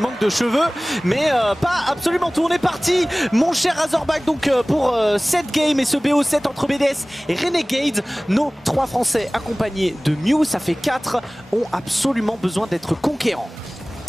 manque de cheveux, mais euh, pas absolument tout. On est parti, mon cher Razorback, donc euh, pour euh, cette game et ce BO7 entre BDS et Renegade. Nos trois Français accompagnés de Mew, ça fait 4, ont absolument besoin d'être conquérants.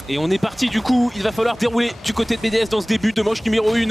Et on est parti du coup, il va falloir dérouler du côté de BDS dans ce début de manche numéro 1.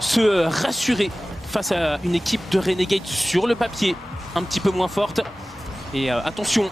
Se rassurer face à une équipe de Renegade sur le papier, un petit peu moins forte. Et attention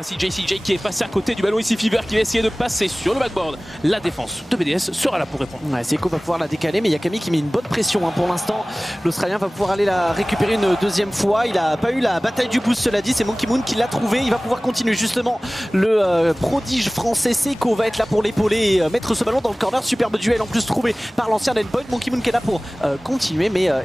à CJ CJ qui est passé à côté du ballon ici, Fever qui va essayer de passer sur le backboard. La défense de BDS sera là pour répondre. Ouais, va pouvoir la décaler, mais il y a Camille qui met une bonne pression hein. pour l'instant. L'Australien va pouvoir aller la récupérer une deuxième fois. Il n'a pas eu la bataille du boost, cela dit. C'est Monkey Moon qui l'a trouvé. Il va pouvoir continuer justement. Le euh, prodige français Seiko va être là pour l'épauler et euh, mettre ce ballon dans le corner. Superbe duel en plus trouvé par l'ancien Endpoint. Monkey Moon qui est là pour euh, continuer, mais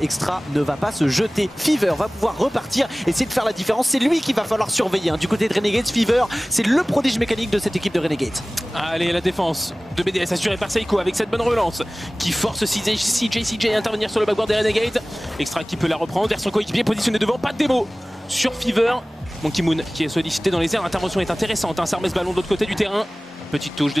Extra ne va pas se jeter. Fever va pouvoir repartir, essayer de faire la différence. C'est lui qui va falloir surveiller. hein. Du côté de Renegade, Fever, c'est le prodige mécanique de cette équipe de Renegade. Allez, la défense de BDS assurée par Seiko avec cette bonne relance qui force CJ à intervenir sur le backboard des Renegades. Extra qui peut la reprendre vers son coéquipier positionné devant, pas de démo sur Fever. Monkey Moon qui est sollicité dans les airs, l'intervention est intéressante, hein. ça remet ce ballon de l'autre côté du terrain. Petite touche de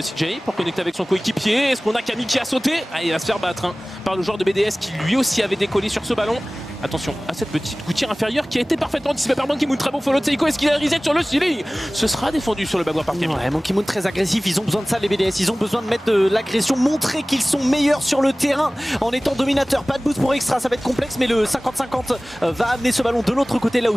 CJ pour connecter avec son coéquipier. Est-ce qu'on a Camille qui a sauté ah, Il va se faire battre hein, par le joueur de BDS qui lui aussi avait décollé sur ce ballon. Attention à cette petite gouttière inférieure qui a été parfaitement anticipée par Monkey Moon. Très bon follow de Seiko. Est-ce qu'il a reset sur le ceiling Ce sera défendu sur le backboard par Camille. Ouais, Monkey Moon très agressif, ils ont besoin de ça les BDS, ils ont besoin de mettre de l'agression, montrer qu'ils sont meilleurs sur le terrain en étant dominateur. Pas de boost pour Extra, ça va être complexe, mais le 50-50 euh, va amener ce ballon de l'autre côté là où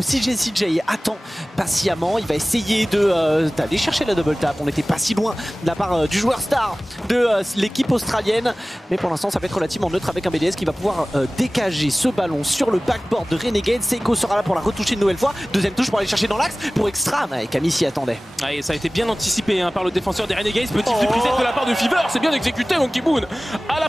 CJ CJ attend patiemment. Il va essayer euh, d'aller chercher la double tap. On n'était pas si loin de la part euh, du joueur star de euh, l'équipe australienne, mais pour l'instant ça va être relativement neutre avec un BDS qui va pouvoir euh, dégager ce ballon sur le backboard de Renegade. Seiko sera là pour la retoucher une nouvelle fois. Deuxième touche pour aller chercher dans l'axe pour Extra. Ouais, Camille s'y attendait. Ah, et ça a été bien anticipé hein, par le défenseur des Renegades. Petit flip reset de la part de Fever. C'est bien exécuté, Monkey Moon. À la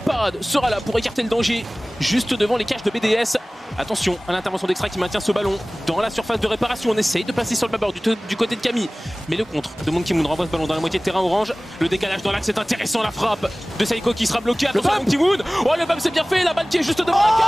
parade, sera là pour écarter le danger juste devant les cages de BDS. Attention à l'intervention d'Extra qui maintient ce ballon dans la surface de réparation. On essaye de passer sur le bâbord du, du côté de Camille. Mais le contre de Monkey Moon renvoie ce ballon dans la moitié de terrain orange. Le décalage dans l'axe est intéressant. La frappe de Saiko qui sera bloquée. Attention à Monkey Moon. Oh, le bump c'est bien fait. La balle qui est juste devant la cage.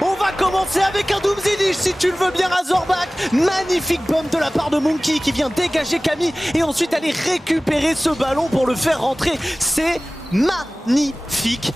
On va commencer avec un Doom Zedish si tu le veux bien Razorback. Magnifique bombe de la part de Monkey qui vient dégager Camille et ensuite aller récupérer ce ballon pour le faire rentrer. C'est magnifique.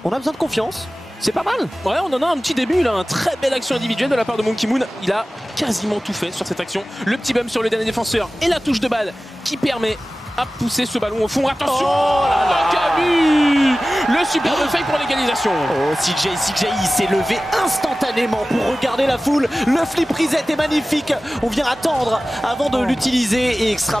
On a besoin de confiance. C'est pas mal. Ouais, on en a un petit début là, une très belle action individuelle de la part de Monkey Moon. Il a quasiment tout fait sur cette action. Le petit bump sur le dernier défenseur et la touche de balle qui permet à pousser ce ballon au fond. Attention, Oh là là. Camille Le superbe fake pour l'égalisation. Oh, CJ, CJ, il s'est levé instantanément pour regarder la foule. Le flip reset est magnifique. On vient attendre avant de l'utiliser. Et Extra,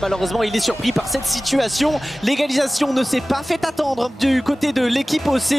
malheureusement, il est surpris par cette situation. L'égalisation ne s'est pas fait attendre du côté de l'équipe OCE.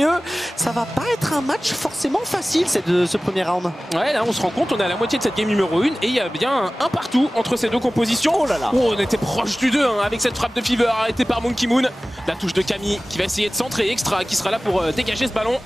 Ça va pas être un match forcément facile, cette- ce premier round. Ouais, là on se rend compte, on est à la moitié de cette game numéro 1 et il y a bien un, partout entre ces deux compositions. Oh là là. Oh, on était proche du 2 avec cette frappe de Fever arrêtée par Monkey Moon. La touche de Camille qui va essayer de centrer Extra qui sera là pour euh, dégager ce ballon.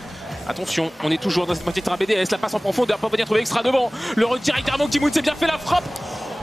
Attention, on est toujours dans cette moitié de terrain BDS, la passe en profondeur pour venir trouver Extra devant. Le redirect Monkey Moon, c'est bien fait la frappe.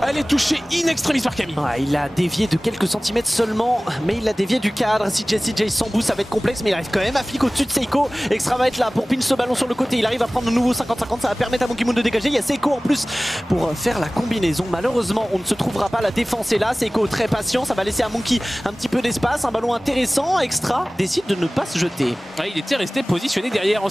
Elle est touchée in extremis par Camille. Ouais, il a dévié de quelques centimètres seulement, mais il a dévié du cadre. CJ CJ sans boost, ça va être complexe, mais il arrive quand même à flic au-dessus de Seiko. Extra va être là pour pinch ce ballon sur le côté. Il arrive à prendre de nouveau 50-50, ça va permettre à Monkey Moon de dégager. Il y a Seiko en plus pour faire la combinaison. Malheureusement, on ne se trouvera pas. La défense est là. Seiko très patient, ça va laisser à Monkey un petit peu d'espace. Un ballon intéressant. Extra décide de ne pas se jeter. Ouais, il était resté positionné derrière en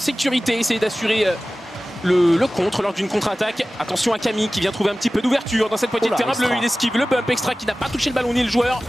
sécurité, essayer d'assurer euh, le, le contre lors d'une contre-attaque. Attention à Camille qui vient trouver un petit peu d'ouverture dans cette moitié Oh de terrain bleu. extra. Il esquive le bump extra qui n'a pas touché le ballon ni le joueur.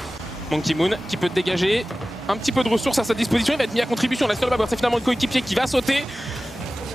Monkey Moon qui peut dégager un petit peu de ressources à sa disposition. Il va être mis à contribution. La seule balle, c'est finalement le coéquipier qui va sauter.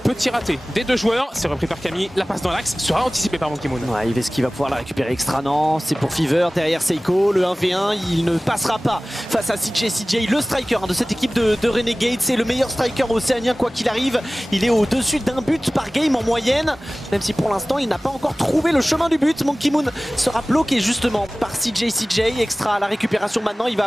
Petit raté des deux joueurs. C'est repris par Camille. La passe dans l'axe sera anticipée par Monkey Moon. Ouais, est-ce qu'il va pouvoir la récupérer extra Non, c'est pour Fever derrière Seiko. Le 1v1, il ne passera pas face à CJ CJ, le striker hein, de cette équipe de, de Renegade. C'est le meilleur striker océanien, quoi qu'il arrive. Il est au-dessus d'un but par game en moyenne, même si pour l'instant il n'a pas encore trouvé le chemin du but. Monkey Moon sera bloqué justement par CJ CJ. Extra à la récupération maintenant, il va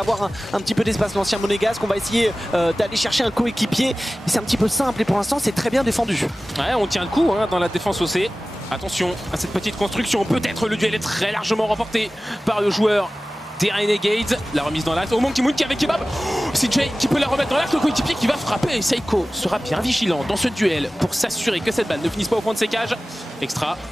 avoir un, petit peu d'espace, l'ancien monégasque. On va essayer euh, d'aller chercher un coéquipier. C'est un petit peu simple et pour l'instant c'est très bien défendu. Ouais, on tient le coup hein, dans la défense OC. Attention à cette petite construction. Peut-être le duel est très largement remporté par le joueur des Renegades. La remise dans l'axe. Oh, Monkey Moon qui avec Kebab. Oh, CJ qui peut la remettre dans l'axe. Le coéquipier qui va frapper. Et Seiko sera bien vigilant dans ce duel pour s'assurer que cette balle ne finisse pas au fond de ses cages. Extra.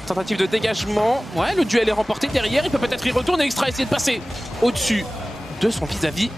Tentative de dégagement. Ouais, le duel est remporté derrière. Il peut peut-être y retourner. Extra essayer de passer au-dessus de son vis-à-vis.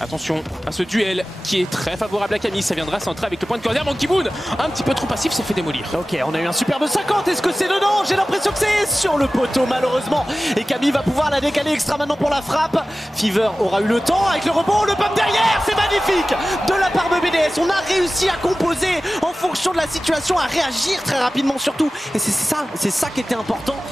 Attention à ce duel qui est très favorable à Camille. Ça viendra centrer avec le point de corner. Monkey Moon, un petit peu trop passif, s'est fait démolir. Ok, on a eu un superbe 50. Est-ce que c'est dedans J'ai l'impression que c'est sur le poteau, malheureusement. Et Camille va pouvoir la décaler extra maintenant pour la frappe. Fever aura eu le temps avec le rebond. Le pump derrière, c'est magnifique de la part de BDS. On a réussi à composer en fonction de la situation, à réagir très rapidement surtout. Et c'est ça, c'est ça qui était important.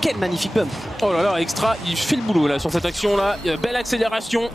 Quel magnifique pump. Oh là là, extra, il fait le boulot là sur cette action là. Belle accélération.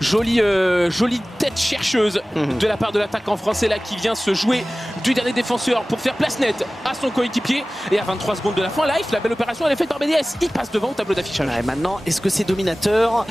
Jolie, euh, jolie tête chercheuse Mhm. de la part de l'attaquant français là qui vient se jouer du dernier défenseur pour faire place nette à son coéquipier. Et à 23 secondes de la fin, live, la belle opération elle est faite par BDS. Il passe devant au tableau d'affichage. Ouais, maintenant, est-ce que c'est dominateur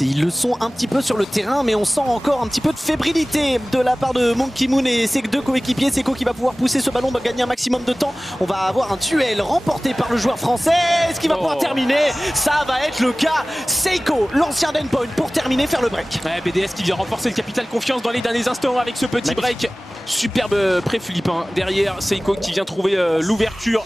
Ils le sont un petit peu sur le terrain, mais on sent encore un petit peu de fébrilité de la part de Monkey Moon et ses deux coéquipiers. Seiko qui va pouvoir pousser ce ballon, va gagner un maximum de temps. On va avoir un duel remporté par le joueur français. Est-ce qu'il va Oh. pouvoir terminer? Ça va être le cas. Seiko, l'ancien d'Endpoint, pour terminer, faire le break. Ouais, BDS qui vient renforcer le capital confiance dans les derniers instants avec ce petit break. Superbe euh, pré-flip hein. derrière. Seiko qui vient trouver euh, l'ouverture.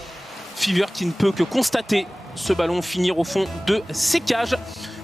Fever qui ne peut que constater ce ballon finir au fond de ses cages.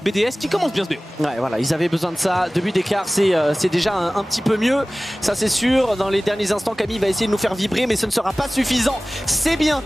BDS qui commence bien ce BO. Ouais, voilà, ils avaient besoin de ça. Début d'écart, c'est euh, déjà un, un petit peu mieux. Ça, c'est sûr. Dans les derniers instants, Camille va essayer de nous faire vibrer, mais ce ne sera pas suffisant. C'est bien.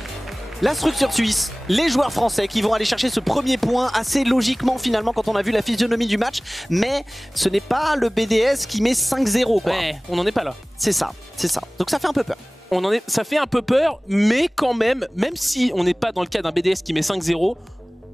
La structure suisse, les joueurs français qui vont aller chercher ce premier point assez logiquement finalement quand on a vu la physionomie du match. Mais ce n'est pas le BDS qui met 5-0 quoi. Ouais, on n'en est pas là. C'est ça, c'est ça. Donc ça fait un peu peur. On en est, ça fait un peu peur, mais quand même, même si on n'est pas dans le cas d'un BDS qui met 5-0,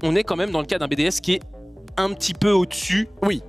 on est quand même dans le cas d'un BDS qui est un petit peu au-dessus. Oui.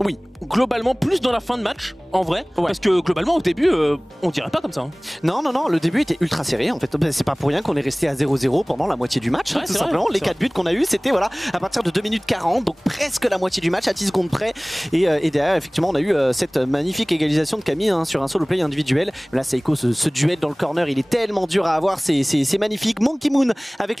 Oui. Globalement, plus dans la fin de match, en vrai. Ouais. Parce que globalement, au début, euh, on dirait pas comme ça. hein. Non, non, non, le début était ultra serré. En fait, c'est pas pour rien qu'on est resté à 0-0 pendant la moitié du match. Ouais, tout vrai, simplement, les c'est 4 buts qu'on a eu, c'était voilà à partir de 2 minutes 40, donc presque la moitié du match à 10 secondes près. Et, euh, et derrière, effectivement, on a eu euh, cette magnifique égalisation de Camille hein, sur un solo play individuel. Là, Seiko, ce, ce duel dans le corner, il est tellement dur à avoir, c'est magnifique. Monkey Moon avec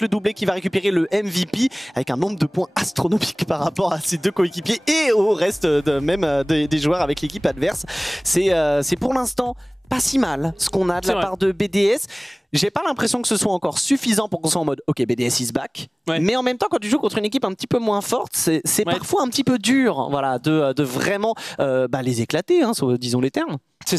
le doublé qui va récupérer le MVP avec un nombre de points astronomique par rapport à ses deux coéquipiers et au reste de, même euh, des, des joueurs avec l'équipe adverse. C'est euh, pour l'instant pas si mal ce qu'on a de la vrai. part de BDS. J'ai pas l'impression que ce soit encore suffisant pour qu'on soit en mode ok BDS is back. Ouais. Mais en même temps quand tu joues contre une équipe un petit peu moins forte, c'est Ouais. parfois un petit peu dur voilà, de, de vraiment euh, bah, les éclater, hein, so- disons les termes. C'est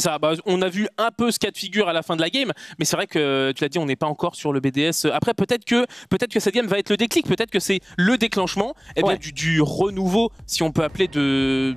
ça, bah, on a vu un peu ce cas de figure à la fin de la game, mais c'est vrai que tu l'as dit, on n'est pas encore sur le BDS. Après, peut-être que, peut que cette game va être le déclic, peut-être que c'est le déclenchement eh bien, Ouais. du, du renouveau, si on peut appeler de,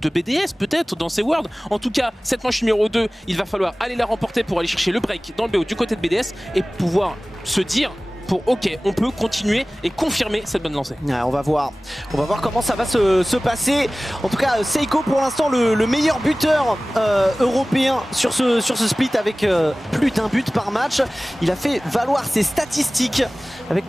de, BDS, peut-être, dans ces worlds. En tout cas, cette manche numéro 2, il va falloir aller la remporter pour aller chercher le break dans le BO du côté de BDS et pouvoir se dire. Pour OK, on peut continuer et confirmer cette bonne lancée. On va voir, on va voir comment ça va se, se passer. En tout cas, Seiko pour l'instant le, le meilleur buteur euh, européen sur ce, sur ce split avec euh, plus d'un but par match. Il a fait valoir ses statistiques avec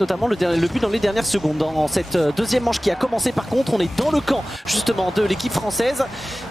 notamment le, le but dans les dernières secondes. Dans cette euh, deuxième manche qui a commencé par contre, on est dans le camp justement de l'équipe française.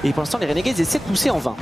Et pour l'instant, les Renegades essaient de pousser en vain.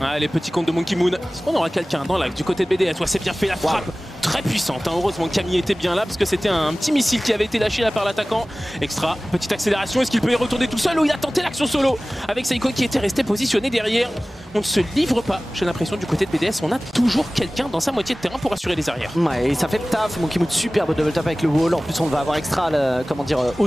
Ah, les petits comptes de Monkey Moon. Qu'on aura quelqu'un dans l'axe du côté de BDS Ouais, c'est bien fait la frappe. Très puissante. hein. Heureusement que Camille était bien là parce que c'était un petit missile qui avait été lâché là par l'attaquant. Extra, petite accélération. Est-ce qu'il peut y retourner tout seul ou il a tenté l'action solo avec Seiko qui était resté positionné derrière On ne se livre pas, j'ai l'impression, du côté de BDS. On a toujours quelqu'un dans sa moitié de terrain pour assurer les arrières. Ouais, et ça fait le taf. Monkey Moon, superbe double tap avec le wall. En plus, on va avoir extra, le- comment dire, euh, au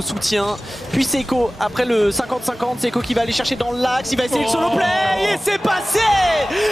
soutien. Puis Seiko, après le 50-50, Seiko qui va aller chercher dans l'axe. Il va essayer le solo Oh. play. Et c'est passé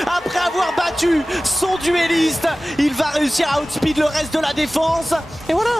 Après avoir battu son dueliste, il va réussir à outspeed le reste de la défense. Et voilà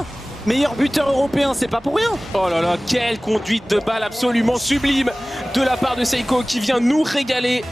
Meilleur buteur européen, c'est pas pour rien. Oh là là, quelle conduite de balle absolument sublime de la part de Seiko qui vient nous régaler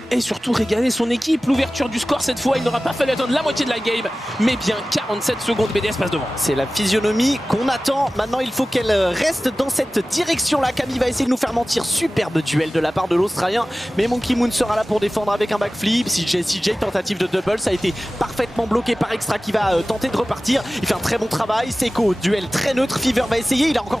et surtout régaler son équipe. L'ouverture du score cette fois, il n'aura pas fallu attendre la moitié de la game, mais bien 47 secondes, BDS passe devant. C'est la physionomie qu'on attend. Maintenant, il faut qu'elle reste dans cette direction-là. Camille va essayer de nous faire mentir. Superbe duel de la part de l'Australien. Mais Monkey Moon sera là pour défendre avec un backflip. CJ, CJ, tentative de double. Ça a été parfaitement bloqué par Extra qui va euh, tenter de repartir. Il fait un très bon travail. Seiko, duel très neutre. Fever va essayer. Il a encore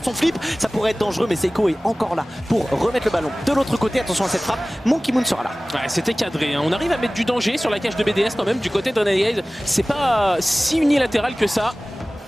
son flip. Ça pourrait être dangereux, mais Seiko est encore là pour remettre le ballon de l'autre côté. Attention à cette frappe. Monkey Moon sera là. Ouais, c'était cadré. hein. On arrive à mettre du danger sur la cage de BDS quand même du côté de Renegade. C'est pas si unilatéral que ça.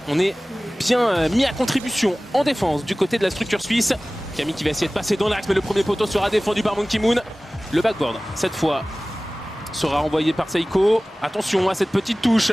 On est bien euh, mis à contribution en défense du côté de la structure suisse. Camille qui va essayer de passer dans l'axe, mais le premier poteau sera défendu par Monkey Moon. Le backboard, cette fois, sera envoyé par Seiko. Attention à cette petite touche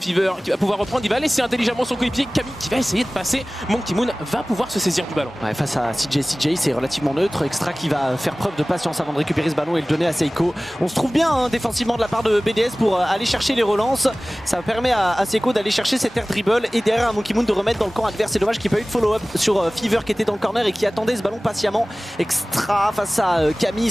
Fever qui va pouvoir reprendre, il va laisser intelligemment son coéquipier. Camille qui va essayer de passer. Monkey Moon va pouvoir se saisir du ballon. Ouais, face à CJ CJ, c'est relativement neutre. Extra qui va faire preuve de patience avant de récupérer ce ballon et le donner à Seiko. On se trouve bien hein, défensivement de la part de BDS pour euh, aller chercher les relances. Ça permet à, Seiko d'aller chercher cet air dribble et derrière à Monkey Moon de remettre dans le camp adverse. C'est dommage qu'il n'y ait pas eu de follow-up sur euh, Fever qui était dans le corner et qui attendait ce ballon patiemment. Extra face à euh, Camille,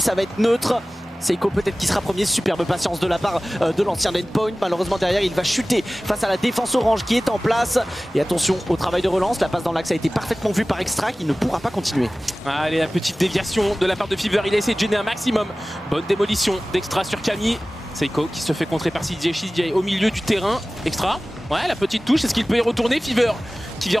ça va être neutre. Seiko peut-être qui sera premier, superbe patience de la part euh, de l'ancien endpoint. Malheureusement derrière il va chuter face à la défense orange qui est en place. Et attention au travail de relance, la passe dans l'axe a été parfaitement vue par Extra qui ne pourra pas continuer. Allez, la petite déviation de la part de Fever, il a essayé de gêner un maximum. Bonne démolition d'Extra sur Camille. Seiko qui se fait contrer par CJ CJ au milieu du terrain. Extra, ouais, la petite touche, est-ce qu'il peut y retourner? Fever qui vient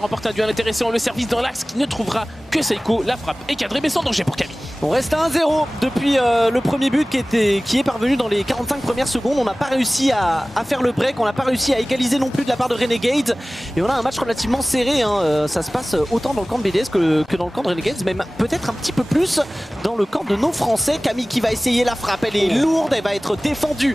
remporter un duel intéressant, le service dans l'axe qui ne trouvera que Seiko. La frappe est cadrée mais sans danger pour Camille. On reste à 1-0 depuis euh, le premier but qui, était, qui est parvenu dans les 45 premières secondes. On n'a pas réussi à, à, faire le break, on n'a pas réussi à égaliser non plus de la part de Renegades. Et on a un match relativement serré. Hein. Euh, ça se passe autant dans le camp de BDS que, que dans le camp de Renegades, mais peut-être un petit peu plus dans le camp de nos Français. Camille qui va essayer la frappe, elle est lourde, elle va être défendue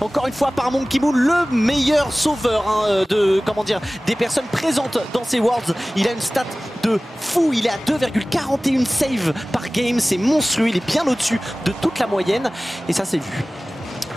encore une fois par Monkey Moon, le meilleur sauveur hein, de, comment dire, des personnes présentes dans ces Worlds. Il a une stat de fou, il est à 2,41 save par game, c'est monstrueux, il est bien au-dessus de toute la moyenne et ça c'est vu.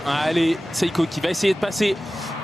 Allez, Seiko qui va essayer de passer.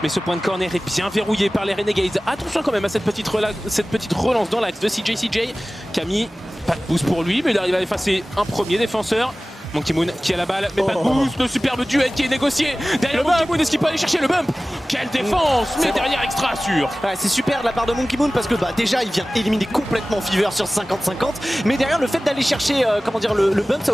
Mais ce point de corner est bien verrouillé par les Renegades. Attention quand même à cette petite, cette petite relance dans l'axe de CJ CJ. Camille, pas de boost pour lui, mais il arrive à effacer un premier défenseur. Monkey Moon qui a la balle, mais oh. pas de boost, le superbe duel qui est négocié. Derrière le Monkey Moon, est-ce qu'il peut aller chercher le bump? Quelle défense Mais derrière extra sûr ouais, C'est super de la part de Monkey Moon parce que bah, déjà il vient éliminer complètement Fever sur 50-50. Mais derrière le fait d'aller chercher euh, comment dire, le, le, bump, ça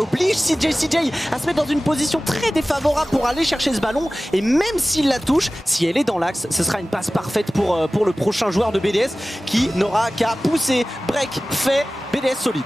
oblige CJ CJ à se mettre dans une position très défavorable pour aller chercher ce ballon. Et même s'il la touche, si elle est dans l'axe, ce sera une passe parfaite pour, euh, pour le prochain joueur de BDS qui n'aura qu'à pousser. Break fait, BDS solide.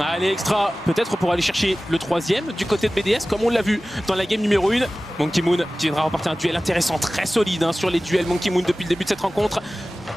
Allez, extra, peut-être pour aller chercher le troisième du côté de BDS, comme on l'a vu dans la game numéro 1. Monkey Moon qui viendra remporter un duel intéressant, très solide hein, sur les duels Monkey Moon depuis le début de cette rencontre.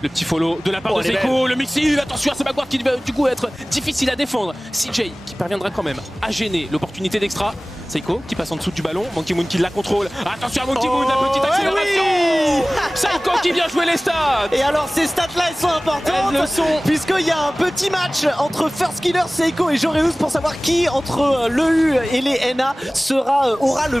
Le petit follow de la part oh, de Seiko, le mixile, attention à ce backward qui va du coup être difficile à défendre. CJ qui parviendra quand même à gêner l'opportunité d'extra. Seiko qui passe en dessous du ballon, Monkey Moon qui la contrôle. Attention à Monkey Moon, la petite Oh, accélération oui Seiko qui vient jouer les stats Et alors ces stats là elles sont importantes Elles le sont. puisqu'il y a un petit match entre First Killer Seiko et Joreus pour savoir qui entre euh, le U et les NA sera, euh, aura le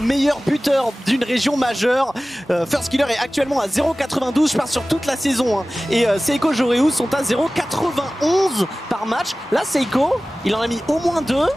meilleur buteur d'une région majeure. Euh, First Killer est actuellement à 0,92 je pars sur toute la saison hein. Et euh, Seiko Joreus sont à 0,91 par match. Là Seiko il en a mis au moins deux,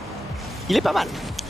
il est pas mal.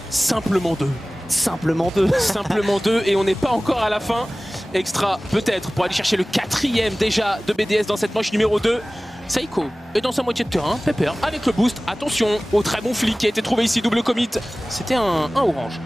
Simplement deux. Simplement deux. Simplement deux et on n'est pas encore à la fin. Extra peut-être pour aller chercher le quatrième déjà de BDS dans cette manche numéro 2. Seiko est dans sa moitié de terrain, Pepper avec le boost. Attention au très bon flic qui a été trouvé ici, double commit. C'était un, un orange.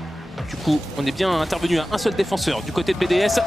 Du coup, on est bien intervenu à un seul défenseur du côté de BDS.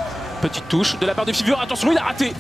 Petite touche de la part de Fever. Attention, il a raté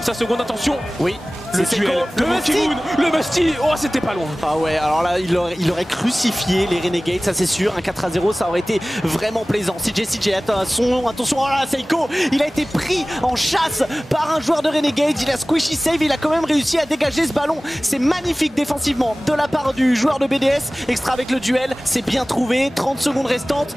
sa seconde attention. Oui, le Seiko. le. Moon, le Musty. Oh, c'était pas loin. Ah ouais, alors là, il aurait, il aurait crucifié les Renegades, ça c'est sûr. Un 4 à 0, ça aurait été vraiment plaisant. CJ CJ, attention, attention, oh là, Seiko, il a été pris en chasse par un joueur de Renegades. Il a squishy save, il a quand même réussi à dégager ce ballon. C'est magnifique défensivement de la part du joueur de BDS. Extra avec le duel, c'est bien trouvé. 30 secondes restantes.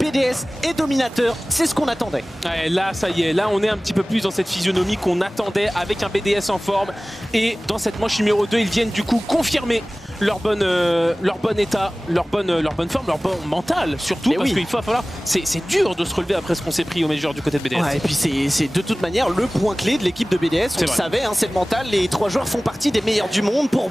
BDS est dominateur, c'est ce qu'on attendait. Ouais, là, ça y est, là on est un petit peu plus dans cette physionomie qu'on attendait avec un BDS en forme. Et dans cette manche numéro 2, ils viennent du coup confirmer leur, bonne, euh, leur bon état, leur bonne, leur bonne forme, leur bon mental surtout. Mais parce oui. qu'il faut falloir. C'est dur de se relever après ce qu'on s'est pris au Major du côté de BDS. Ouais, et puis c'est de toute manière le point clé de l'équipe de BDS. On le savait, hein, c'est le mental. Les trois joueurs font partie des meilleurs du monde. Pour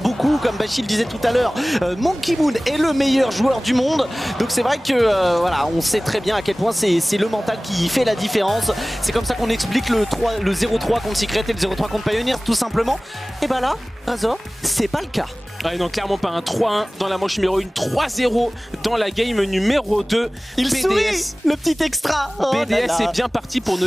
beaucoup, comme Bachil disait tout à l'heure, euh, Monkey Moon est le meilleur joueur du monde. Donc c'est vrai que euh, voilà, on sait très bien à quel point c'est le mental qui fait la différence. C'est comme ça qu'on explique le 3, le 0-3 contre Secret et le 0-3 contre Pioneer, tout simplement. Et bah là, Razor, c'est pas le cas. Ouais, non, clairement pas un 3-1 dans la manche numéro 1, 3-0 dans la game numéro 2. Il BDS, sourit, le petit extra. Oh BDS là. est bien parti pour ne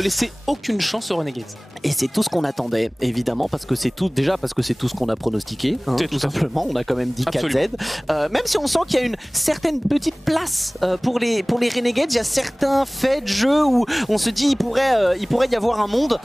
laisser aucune chance aux Renegades. Et c'est tout ce qu'on attendait, évidemment, parce que c'est tout, déjà parce que c'est tout ce qu'on a pronostiqué, hein, tout tout simplement. On a quand même dit Absolument. 4Z. Euh, même si on sent qu'il y a une certaine petite place euh, pour, les, pour les Renegades, il y a certains faits de jeu où on se dit il pourrait, euh, il pourrait y avoir un monde.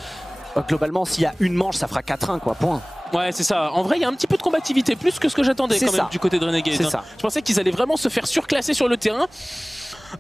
Globalement, s'il y a une manche, ça fera 4-1, quoi, point. Ouais, c'est ça. En vrai, il y a un petit peu de combativité, plus que ce que j'attendais quand même du côté de Renegade. Hein. ça. Je pensais qu'ils allaient vraiment se faire surclasser sur le terrain.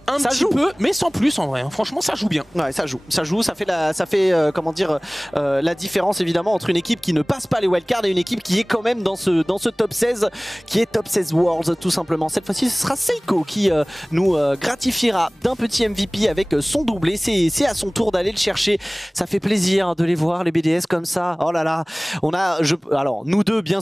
Un Ça petit joue. peu, mais sans plus en vrai. hein. Franchement, ça joue bien. Ouais, ça joue, ça joue, ça fait la, ça fait euh, comment dire euh, la différence évidemment entre une équipe qui ne passe pas les wildcards et une équipe qui est quand même dans ce dans ce top 16, qui est top 16 Worlds tout simplement. Cette fois-ci, ce sera Seiko qui euh, nous euh, gratifiera d'un petit MVP avec son doublé. C'est c'est à son tour d'aller le chercher. Ça fait plaisir de les voir les BDS comme ça. Oh là là, on a, je, alors nous deux bien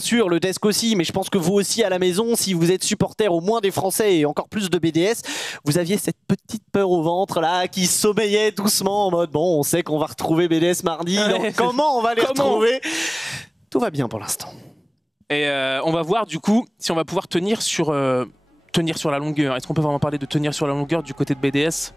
sûr, le desk aussi, mais je pense que vous aussi à la maison, si vous êtes supporter au moins des Français et encore plus de BDS, vous aviez cette petite peur au ventre là qui sommeillait doucement en mode bon, on sait qu'on va retrouver BDS mardi. Ouais, donc comment on va les Comment retrouver? Tout va bien pour l'instant. Et euh, on va voir du coup si on va pouvoir tenir sur, euh, tenir sur la longueur. Est-ce qu'on peut vraiment parler de tenir sur la longueur du côté de BDS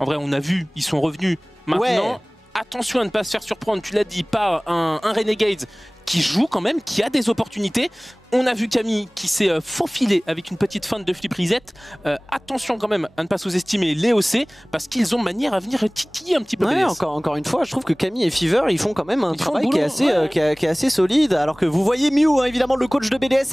En vrai, on a vu, ils sont revenus. Maintenant, Ouais. attention à ne pas se faire surprendre, tu l'as dit, par un, un Renegade qui joue quand même, qui a des opportunités. On a vu Camille qui s'est euh, faufilé avec une petite feinte de flip reset. Euh, attention quand même à ne pas sous-estimer les OC parce qu'ils ont manière à venir titiller un petit peu Ouais, encore, encore une fois, je trouve que Camille et Fever, ils font quand même un Ils travail le qui, est boulot, assez, ouais. euh, qui, est, qui est assez solide. Alors que vous voyez Mew, hein, évidemment, le coach de BDS,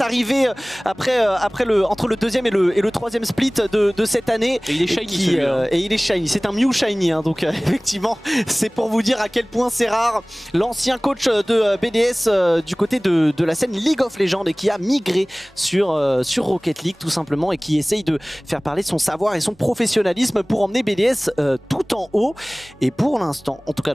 arriver euh, après, après le, entre le deuxième et le, et le troisième split de, de cette année. Et il est Et shiny qui, et il est shiny, c'est un Mew shiny, hein, donc effectivement, c'est pour vous dire à quel point c'est rare. L'ancien coach de BDS du côté de, de la scène League of Legends et qui a migré sur, euh, sur Rocket League tout simplement et qui essaye de faire parler son savoir et son professionnalisme pour emmener BDS euh, tout en haut. Et pour l'instant, en tout cas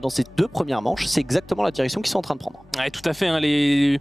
dans ces deux premières manches, c'est exactement la direction qu'ils sont en train de prendre. Ouais, tout à fait. hein, les,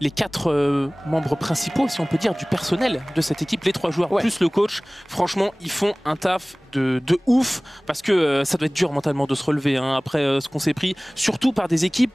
les quatre euh, membres principaux, si on peut dire, du personnel de cette équipe, les trois joueurs Ouais. plus le coach, franchement, ils font un taf de, de ouf parce que euh, ça doit être dur mentalement de se relever hein, après euh, ce qu'on s'est pris, surtout par des équipes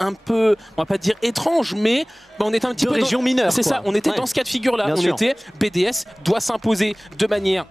un peu, on va pas dire étranges, mais bah, on était un petit De peu dans- région mineure. c'est ça, on était Ouais. dans ce cas de figure là. Bien On sûr. était BDS doit s'imposer de manière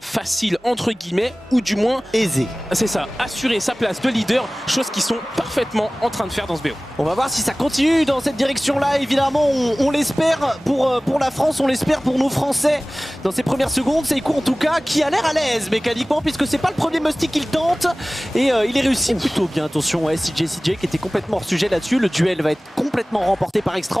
facile entre guillemets ou du moins aisé. c'est ça assurer sa place de leader chose qu'ils sont parfaitement en train de faire dans ce BO On va voir si ça continue dans cette direction-là. Évidemment, on, on l'espère pour, euh, pour la France, on l'espère pour nos Français. Dans ces premières secondes, Seiko en tout cas, qui a l'air à l'aise mécaniquement, puisque c'est pas le premier musty qu'il tente. Et euh, il est réussi plutôt bien. Attention, ouais, CJ CJ qui était complètement hors sujet là-dessus. Le duel va être complètement remporté par Extra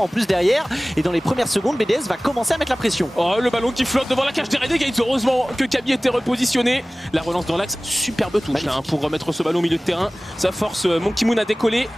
en plus derrière. Et dans les premières secondes, BDS va commencer à mettre la pression. Oh, le ballon qui flotte devant la cage des Renegades. Heureusement que Camille était repositionné. La relance dans l'axe, superbe touche hein, pour remettre ce ballon au milieu de terrain. Ça force euh, Monkey Moon à décoller.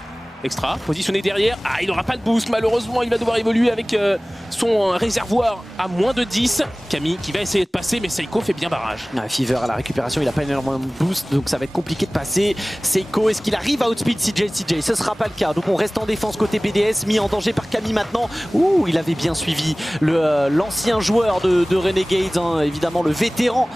Extra, positionné derrière. Ah, il n'aura pas de boost. Malheureusement, il va devoir évoluer avec euh, son réservoir à moins de 10. Camille qui va essayer de passer, mais Seiko fait bien barrage. Ah, Fever à la récupération, il a pas énormément de boost, donc ça va être compliqué de passer. Seiko, est-ce qu'il arrive à outspeed CJ CJ Ce sera pas le cas. Donc on reste en défense côté BDS, mis en danger par Camille maintenant. Ouh, il avait bien suivi euh, l'ancien joueur de, de Renegades, hein, évidemment le vétéran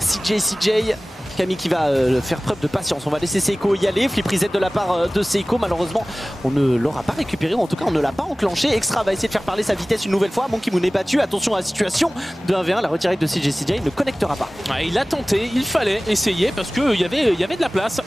CJ CJ. Camille qui va euh, faire preuve de patience. On va laisser Seiko y aller. Flip reset de la part euh, de Seiko. Malheureusement, on ne l'aura pas récupéré, ou en tout cas, on ne l'a pas enclenché. Extra va essayer de faire parler sa vitesse une nouvelle fois. Monkey Moon est battu. Attention à la situation de 1v1. La retirée de CJ CJ ne connectera pas. Il a tenté, il fallait essayer parce qu'il y avait, y avait de la place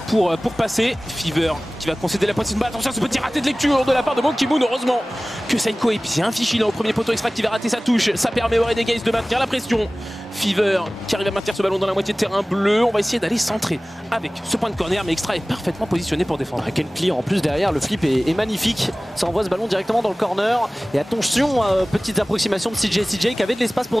pour, euh, pour passer. Fever qui va concéder la pointe de balle. Attention ce petit raté de lecture de la part de Monkey Moon. Heureusement que Seiko est bien vigilant au premier poteau extra qui va rater sa touche. Ça permet aux Renegades de maintenir la pression. Fever qui arrive à maintenir ce ballon dans la moitié de terrain bleu. On va essayer d'aller centrer avec ce point de corner, mais Extra est parfaitement positionné pour défendre. Quel clear en plus derrière, le flip est, magnifique. Ça envoie ce ballon directement dans le corner. Et attention, euh, petite approximation de CJ CJ qui avait de l'espace pour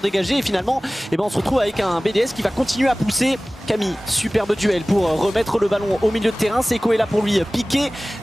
dégager. Et finalement, eh ben, on se retrouve avec un BDS qui va continuer à pousser. Camille, superbe duel pour euh, remettre le ballon au milieu de terrain. Seiko est là pour lui euh,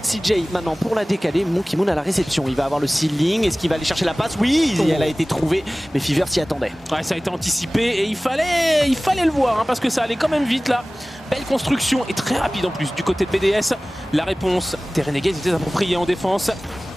CJ maintenant pour la décaler. Monkey Moon à la réception. Il va avoir le ceiling. Est-ce qu'il va aller chercher la passe? Oui, Oh. elle a été trouvée. Mais Fever s'y attendait. Ouais, ça a été anticipé et il fallait, il fallait le voir hein, parce que ça allait quand même vite là. Belle construction et très rapide en plus du côté de BDS. La réponse des Renegades était appropriée en défense.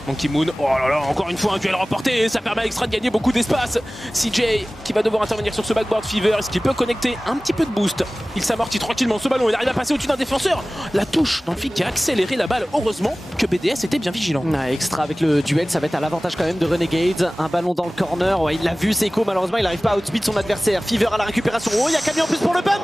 Monkey Moon, oh là là, encore une fois un duel remporté, ça permet à Extra de gagner beaucoup d'espace. CJ qui va devoir intervenir sur ce backboard Fever, est-ce qu'il peut connecter un petit peu de boost? Il s'amortit tranquillement ce ballon, il arrive à passer au-dessus d'un défenseur. La touche dans le flic qui a accéléré la balle, heureusement que BDS était bien vigilant. Ah, extra avec le duel, ça va être à l'avantage quand même de Renegade. Un ballon dans le corner, ouais, il l'a vu, Seiko malheureusement il n'arrive pas à outspeed son adversaire. Fever à la récupération, oh il y a Camille en plus pour le bump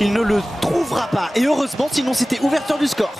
Il ne le trouvera pas, et heureusement sinon c'était ouverture du score.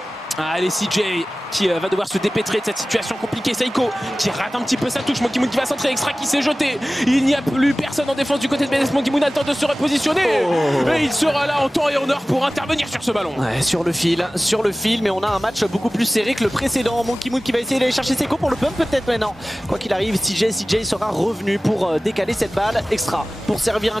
Allez, CJ qui euh, va devoir se dépêtrer de cette situation compliquée. Seiko qui rate un petit peu sa touche. Monkey Moon qui va centrer. Extra qui s'est jeté. Il n'y a plus personne en défense du côté de BDS. Monkey Moon a le temps de se repositionner. Oh. Et il sera là en temps et en heure pour intervenir sur ce ballon. Ouais, sur le fil, sur le fil, mais on a un match beaucoup plus serré que le précédent. Monkey Moon qui va essayer d'aller chercher Seiko pour le pump peut-être maintenant. Quoi qu'il arrive, CJ, CJ sera revenu pour euh, décaler cette balle extra pour servir un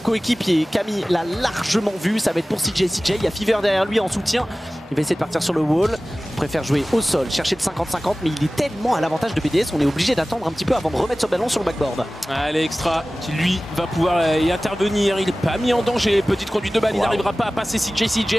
coéquipier. Camille l'a largement vu, ça va être pour CJ, CJ. Il y a Fever derrière lui en soutien. Il va essayer de partir sur le wall. Il préfère jouer au sol, chercher le 50-50, mais il est tellement à l'avantage de BDS, on est obligé d'attendre un petit peu avant de remettre ce ballon sur le backboard. Allez, Extra qui lui va pouvoir euh, y intervenir. Il n'est pas mis en danger. Petite conduite de balle, il n'arrivera pas à passer CJ, CJ.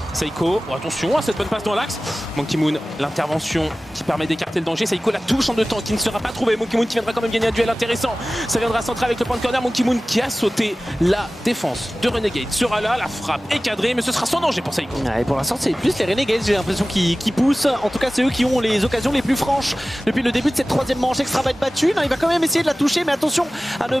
Seiko, oh, attention à cette bonne passe dans l'axe. Monkey Moon, l'intervention qui permet d'écarter le danger. Seiko, la touche en deux temps qui ne sera pas trouvée. Monkey Moon qui viendra quand même gagner un duel intéressant. Ça viendra centrer avec le point de corner. Monkey Moon qui a sauté la défense de Renegade sera là. La frappe est cadrée, mais ce sera sans danger pour Seiko. Ouais, pour l'instant, c'est plus les Renegades, j'ai l'impression, qui, poussent. En tout cas, c'est eux qui ont les occasions les plus franches depuis le début de cette troisième manche. Extra va être battu. Il va quand même essayer de la toucher, mais attention à ne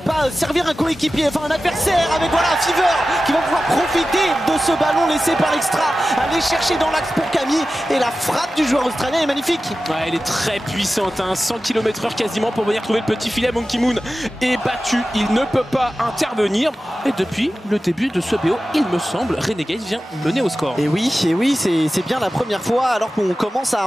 pas servir un coéquipier, enfin un adversaire avec voilà Fever qui va pouvoir profiter de ce ballon laissé par Extra. Aller chercher dans l'axe pour Camille et la frappe du joueur australien est magnifique. Ouais, elle est très puissante, hein, 100 km/h quasiment pour venir trouver le petit filet. Monkey Moon est battu, il ne peut pas intervenir. Et depuis le début de ce BO, il me semble, Renegade vient mener au score. Et oui, et oui, c'est bien la première fois alors qu'on commence à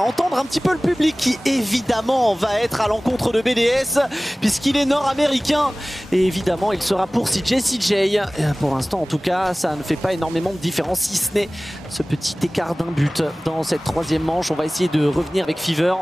entendre un petit peu le public qui évidemment va être à l'encontre de BDS puisqu'il est nord-américain et évidemment il sera pour CJ CJ. Pour l'instant en tout cas ça ne fait pas énormément de différence si ce n'est ce petit écart d'un but dans cette troisième manche. On va essayer de revenir avec Fever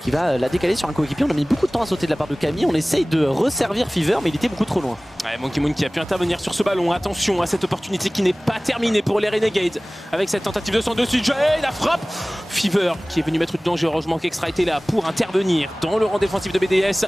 qui va la décaler sur un coéquipier. On a mis beaucoup de temps à sauter de la part de Camille. On essaye de resservir Fever mais il était beaucoup trop loin. Ouais, Monkey Moon qui a pu intervenir sur ce ballon. Attention à cette opportunité qui n'est pas terminée pour les Renegades. Avec cette tentative de centre de CJ, la frappe Fever qui est venu mettre du danger. Heureusement qu'Extra était là pour intervenir dans le rang défensif de BDS.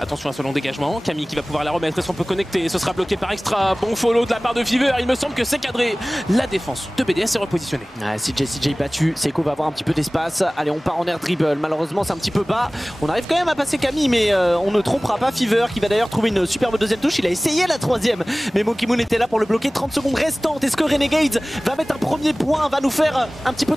Attention à ce long dégagement. Camille qui va pouvoir la remettre. Est-ce peut connecter Ce sera bloqué par Extra. Bon follow de la part de Fever. Il me semble que c'est cadré. La défense de BDS est repositionnée. Ah, CJ CJ battu, Seiko va avoir un petit peu d'espace. Allez, on part en air dribble. Malheureusement, c'est un petit peu bas. On arrive quand même à passer Camille, mais euh, on ne trompera pas Fever qui va d'ailleurs trouver une superbe deuxième touche. Il a essayé la troisième, mais Moon était là pour le bloquer. 30 secondes restantes. Est-ce que Renegades va mettre un premier point, va nous faire euh, un petit peu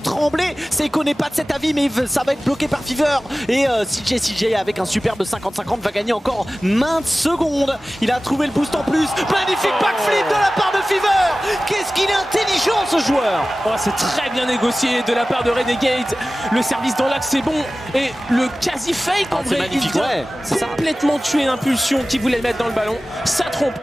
trembler? Seiko n'est pas de cet avis, mais ça va être bloqué par Fever. Et euh, CJ avec un superbe 50-50 va gagner encore maintes secondes. Il a trouvé le boost en plus. Magnifique backflip de la part de Fever. Qu'est-ce qu'il est intelligent ce joueur Oh, c'est très bien négocié de la part de Renegade. Le service dans l'axe, c'est bon. Et le quasi-fake, en Ah, c'est vrai, magnifique, il ouais, c'est ça. complètement tuer l'impulsion qu'il voulait mettre dans le ballon. Ça trompe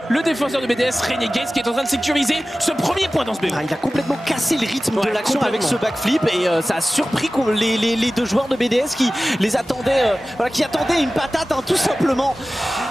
le défenseur de BDS, Renegade, qui est en train de sécuriser ce premier point dans ce BO. Ah, il a complètement cassé le rythme de l'action avec ce complètement. backflip et euh, ça a surpris les, les- les deux joueurs de BDS qui les attendaient, euh, voilà, qui attendaient une patate hein, tout simplement.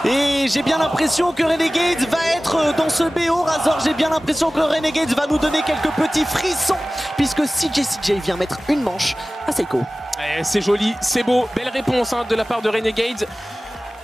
Et j'ai bien l'impression que Renegades va être dans ce BO Razor. J'ai bien l'impression que Renegades va nous donner quelques petits frissons puisque CJ CJ vient mettre une manche à Seiko. Ouais, c'est joli, c'est beau. Belle réponse hein, de la part de Renegade.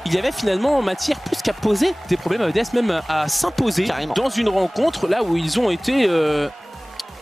Il y avait finalement matière plus qu'à poser des problèmes à BDS, même à s'imposer dans une rencontre là où ils ont été euh,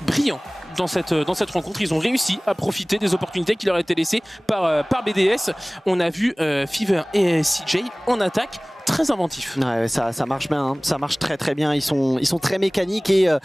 brillants. Dans cette, rencontre, ils ont réussi à profiter des opportunités qui leur étaient laissées par, euh, BDS. On a vu euh, Fever et CJ en attaque très inventifs. Ouais, ça, ça marche bien, hein. ça marche très très bien. Ils sont, ils sont très mécaniques et, euh,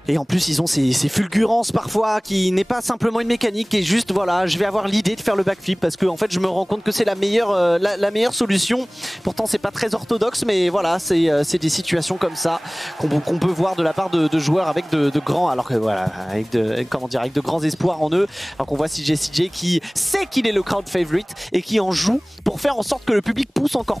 et en plus ils ont ces, ces fulgurances parfois qui n'est pas simplement une mécanique, est juste voilà, je vais avoir l'idée de faire le backflip parce que en fait je me rends compte que c'est la meilleure, euh, la, meilleure solution. Pourtant c'est pas très orthodoxe, mais voilà, c'est euh, des situations comme ça qu'on qu'on peut voir de la part de, de joueurs avec de, de grands, alors que voilà, avec de comment dire, avec de grands espoirs en eux. Alors qu'on voit CJ CJ qui sait qu'il est le crowd favorite et qui en joue pour faire en sorte que le public pousse encore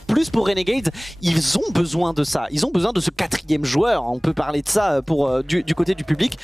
plus pour Renegades. Ils ont besoin de ça. Ils ont besoin de ce quatrième joueur. On peut parler de ça pour euh, du côté du public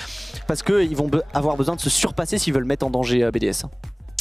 parce qu'ils vont avoir besoin de se surpasser s'ils veulent mettre en danger euh, BDS.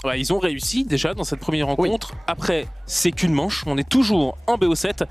Ouais, ils ont réussi déjà dans cette première rencontre. Après, c'est qu'une manche. On est toujours en BO7.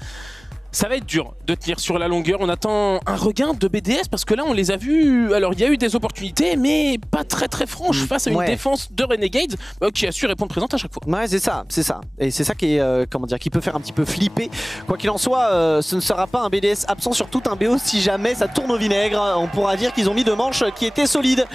Ça va être dur de tenir sur la longueur. On attend un regain de BDS parce que là, on les a vus. Alors, il y a eu des opportunités, mais pas très très franches face à une Ouais. défense de Renegades euh, qui a su répondre présente à chaque fois. Ouais, c'est ça, c'est ça. Et c'est ça qui est, euh, comment dire, qui peut faire un petit peu flipper. Quoi qu'il en soit, euh, ce ne sera pas un BDS absent sur tout un BO si jamais ça tourne au vinaigre. On pourra dire qu'ils ont mis deux manches qui étaient solides.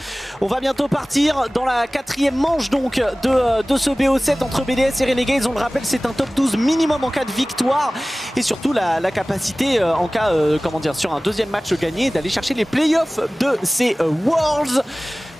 On va bientôt partir dans la quatrième manche donc de, euh, de ce BO7 entre BDS et Renegades. On le rappelle, c'est un top 12 minimum en cas de victoire et surtout la, la capacité euh, en cas, euh, comment dire, sur un deuxième match gagné d'aller chercher les playoffs de ces euh, Worlds.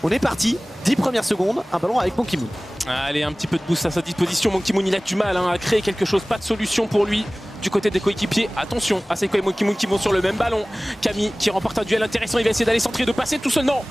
On est parti, 10 premières secondes, un ballon avec Monkey Moon. Allez, un petit peu de boost à sa disposition. Monkey Moon, il a du mal hein, à créer quelque chose. Pas de solution pour lui du côté des coéquipiers. Attention à Monkey Moon qui vont sur le même ballon. Camille qui remporte un duel intéressant. Il va essayer d'aller centrer, de passer tout seul. Non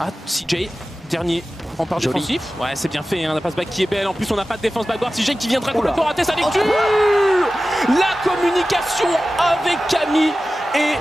Ah, CJ, dernier rempart défensif. Ouais, c'est bien fait. Hein, la passe back qui est belle. En plus, on n'a pas de défense backboard. CJ qui viendra complètement rater sa lecture. La communication avec Camille est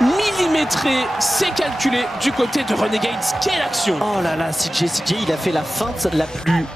millimétré, c'est calculé du côté de Renegades. Quelle action Oh là là, CJ, CJ, il a fait la feinte la plus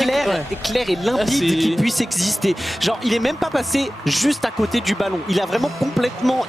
claire, Ouais. claire et limpide Ah, qui puisse exister. Genre, il est même pas passé juste à côté du ballon. Il a vraiment complètement.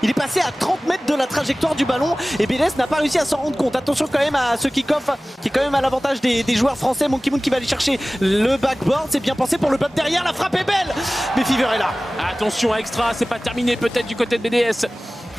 Il est passé à 30 mètres de la trajectoire du ballon et BDS n'a pas réussi à s'en rendre compte. Attention quand même à ce kick-off qui est quand même à l'avantage des, des joueurs français. Monkey Moon qui va aller chercher le backboard. C'est bien pensé pour le bump derrière. La frappe est belle. Mais Fever est là. Attention à Extra, c'est pas terminé peut-être du côté de BDS.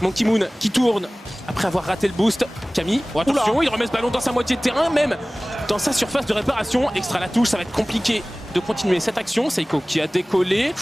Monkey Moon qui tourne après avoir raté le boost. Camille, oh, attention, il remet ce ballon dans sa moitié de terrain, même dans sa surface de réparation. Extra la touche, ça va être compliqué de continuer cette action. Seiko qui a décollé.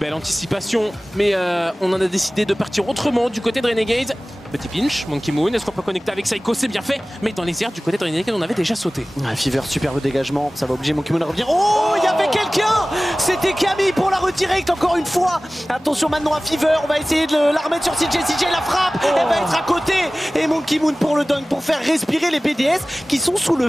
Belle anticipation, mais euh, on en a décidé de partir autrement du côté de Renegade. Petit pinch, Monkey Moon, est-ce qu'on peut connecter avec Seiko? C'est bien fait, mais dans les airs du côté de Renegade, on avait déjà sauté. Ah, Fever, superbe dégagement. Ça va obliger Monkey Moon à revenir. Oh, il y avait quelqu'un C'était Camille pour la retirer encore une fois. Attention maintenant à Fever. On va essayer de la remettre sur CJ. CJ la frappe. Elle va être à côté. Et Monkey Moon pour le dunk pour faire respirer les BDS qui sont sous le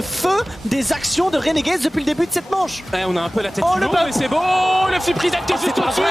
feu des actions de Renegades depuis le début de cette manche. Ouais, on a un peu la tête Oh, le ballon. c'est beau Oh, Le flip qui est Ah, juste c'est pas au-dessus.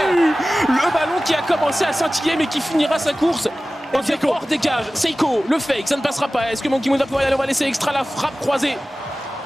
Le ballon qui a commencé à scintiller mais qui finira sa course. Et bien hors dégage. Seiko, le fake, ça ne passera pas. Est-ce que Monkey Moon va pouvoir y aller On va laisser extra la frappe croisée?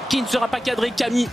Qui ne sera pas cadrée Camille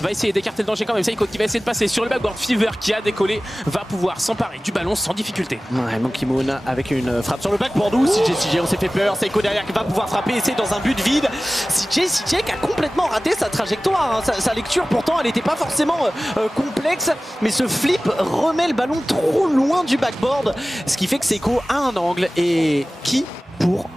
va essayer d'écarter le danger quand même Seiko qui va essayer de passer sur le backboard Fever qui a décollé va pouvoir s'emparer du ballon sans difficulté Ouais, Monkey Moon avec une frappe sur le backboard où CJ, CJ, on s'est fait peur. Seiko derrière qui va pouvoir frapper et c'est dans un but vide. CJ, CJ qui a complètement raté sa trajectoire. hein. Sa, sa lecture pourtant elle n'était pas forcément euh, euh, complexe, mais ce flip remet le ballon trop loin du backboard. Ce qui fait que Seiko a un angle et qui pour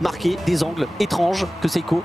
marquer des angles étranges que Seiko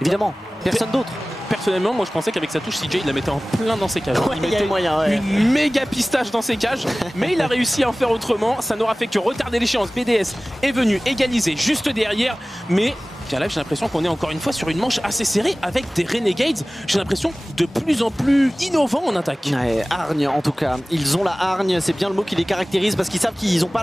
Évidemment, personne d'autre. Personnellement, moi je pensais qu'avec sa touche CJ il la mettait en plein dans ses cages. Ouais, il mettait moyen, ouais. une méga pistache dans ses cages, mais il a réussi à en faire autrement. Ça n'aura fait que retarder l'échéance. BDS est venu égaliser juste derrière, mais là j'ai l'impression qu'on est encore une fois sur une manche assez serrée avec des Renegades. J'ai l'impression de plus en plus innovants en attaque. Ouais, hargne en tout cas. Ils ont la hargne, c'est bien le mot qui les caractérise parce qu'ils savent qu'ils n'ont pas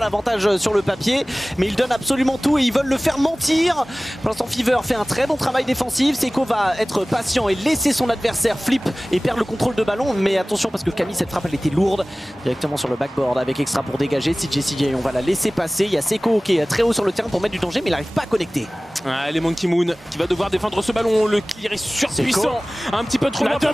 l'avantage sur le papier, mais ils donnent absolument tout et ils veulent le faire mentir. Pour l'instant, Fever fait un très bon travail défensif. Seiko va être patient et laisser son adversaire flip et perdre le contrôle de ballon. Mais attention parce que Camille, cette frappe, elle était lourde directement sur le backboard avec extra pour dégager. CJ, CJ, on va la laisser passer. Il y a Seiko qui est très haut sur le terrain pour mettre du danger, mais il n'arrive pas à connecter. Allez Monkey Moon qui va devoir défendre ce ballon. Le clear est surpuissant. Un petit peu trop loin pour.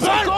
Seiko.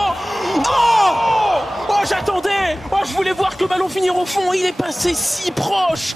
Oh Oh j'attendais Oh je voulais voir que le ballon finir au fond. Il est passé si proche.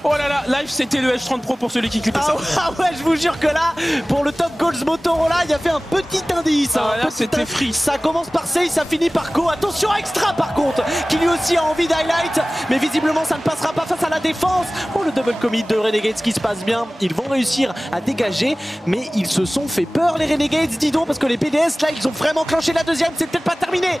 Oh là là, live c'était le H30 Pro pour celui qui clippait ça. Ah, ah ouais, je vous jure que là, pour le top goals Motorola, il y a fait un petit indice. Ah, petit c'était free. Ça commence par Sei, ça finit par Ko. Attention, extra par contre, qui lui aussi a envie d'highlight. Mais visiblement, ça ne passera pas face à la défense. Oh, le double commit de Renegades qui se passe bien. Ils vont réussir à dégager, mais ils se sont fait peur, les Renegades, dis donc, parce que les PDS, là, ils ont vraiment clenché la deuxième. C'est peut-être pas terminé.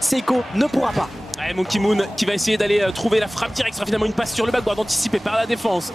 Seiko ne pourra pas. Allez, Monkey Moon qui va essayer d'aller euh, trouver la frappe directe. Sera finalement une passe sur le backboard anticipée par la défense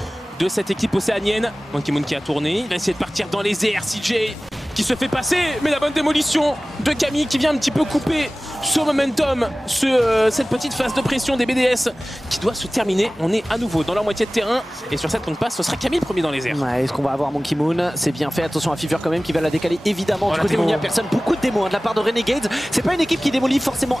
de cette équipe océanienne. Monkey Moon qui a tourné. Il va essayer de partir dans les airs. CJ qui se fait passer. Mais la bonne démolition de Camille qui vient un petit peu couper ce momentum, ce, euh, cette petite phase de pression des BDS qui doit se terminer. On est à nouveau dans leur moitié de terrain. Et sur cette longue passe, ce sera Camille le premier dans les airs. Ouais, est-ce qu'on va avoir Monkey Moon? C'est bien fait. Attention à Fever quand même qui va la décaler évidemment Oh, du côté où il n'y a personne. Beaucoup de démos hein, de la part de Renegades. C'est pas une équipe qui démolit forcément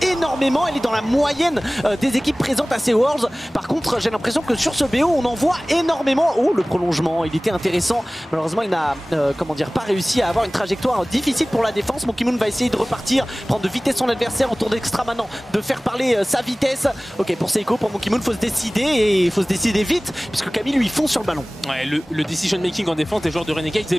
énormément. Elle est dans la moyenne euh, des équipes présentes à ces Worlds. Par contre, j'ai l'impression que sur ce BO, on en voit énormément. Oh, le prolongement, il était intéressant. Malheureusement, il n'a euh, comment dire pas réussi à avoir une trajectoire difficile pour la défense. Monkey Moon va essayer de repartir, prendre de vitesse son adversaire autour d'extra maintenant, de faire parler euh, sa vitesse. Ok, pour Seiko, pour Monkey Moon, faut se décider et il faut se décider vite puisque Camille lui fond sur le ballon. Ouais, le, decision making en défense des joueurs de Renegades est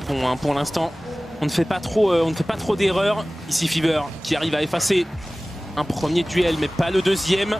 bon hein, pour l'instant. On ne fait pas trop, euh, on ne fait pas trop d'erreurs. Ici Fever qui arrive à effacer un premier duel, mais pas le deuxième.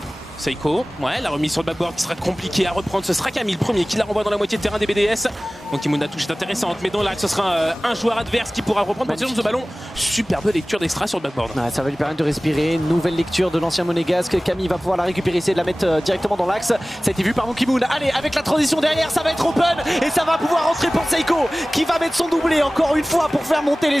Seiko, ouais, la remise sur le backboard qui sera compliquée à reprendre. Ce sera Camille le premier qui la renvoie dans la moitié de terrain des BDS. Donc la touche est intéressante, mais dans l'axe, ce sera euh, un joueur adverse qui pourra reprendre possession de ce ballon. Superbe lecture d'extra sur le backboard. Ouais, ça va lui permettre de respirer. Nouvelle lecture de l'ancien monégasque. Camille va pouvoir la récupérer, essayer de la mettre euh, directement dans l'axe. Ça a été vu par Monkey Moon. Allez, avec la transition derrière, ça va être open et ça va pouvoir rentrer pour Seiko qui va mettre son doublé encore une fois pour faire monter les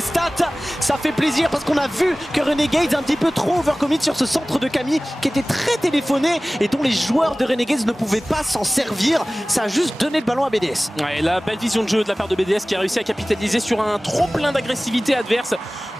stats. Ça fait plaisir parce qu'on a vu que Renegades est un petit peu trop overcommit sur ce centre de Camille qui était très téléphoné et dont les joueurs de Renegades ne pouvaient pas s'en servir. Ça a juste donné le ballon à BDS. Ouais, la belle vision de jeu de la part de BDS qui a réussi à capitaliser sur un trop plein d'agressivité adverse.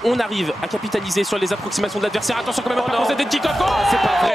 On arrive à capitaliser sur les approximations de l'adversaire. Attention quand même, on va de kick-off. Oh, c'est pas vrai.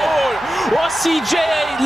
Oh, CJ,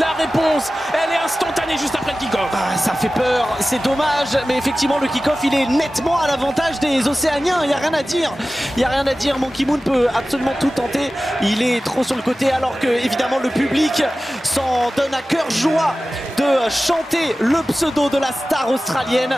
la réponse, elle est instantanée juste après le kick-off. Ah, ça fait peur, c'est dommage, mais effectivement le kick-off il est nettement à l'avantage des Océaniens, il n'y a rien à dire. Il n'y a rien à dire, Monkey Moon peut absolument tout tenter. Il est trop sur le côté alors que évidemment le public s'en donne à cœur joie de chanter le pseudo de la star australienne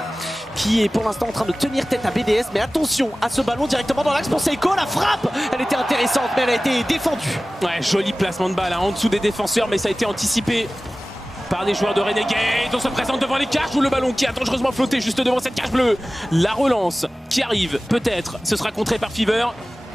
qui est pour l'instant en train de tenir tête à BDS. Mais attention à ce ballon directement dans l'axe pour Seiko. La frappe, elle était intéressante, mais elle a été défendue. Ouais, joli placement de balle hein, en dessous des défenseurs, mais ça a été anticipé par des joueurs de Renegade. On se présente devant les cages où le ballon qui a dangereusement flotté juste devant cette cage bleue. La relance qui arrive, peut-être, ce sera contré par Fever.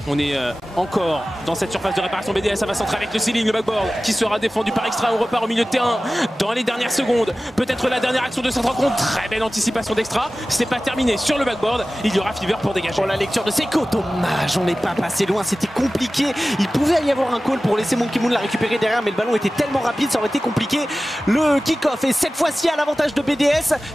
On est euh, encore dans cette surface de réparation BDS. Va centrer avec le ceiling, le backboard qui sera défendu par Extra. On repart au milieu de terrain dans les dernières secondes. Peut-être la dernière action de cette rencontre. Très belle anticipation d'Extra. C'est pas terminé sur le backboard. Il y aura Fever pour dégager. Pour la lecture de Seiko, dommage, on n'est pas passé loin. C'était compliqué. Il pouvait y avoir un call pour laisser Monkey Moon la récupérer derrière, mais le ballon était tellement rapide, ça aurait été compliqué. Le kick-off est cette fois-ci à l'avantage de BDS.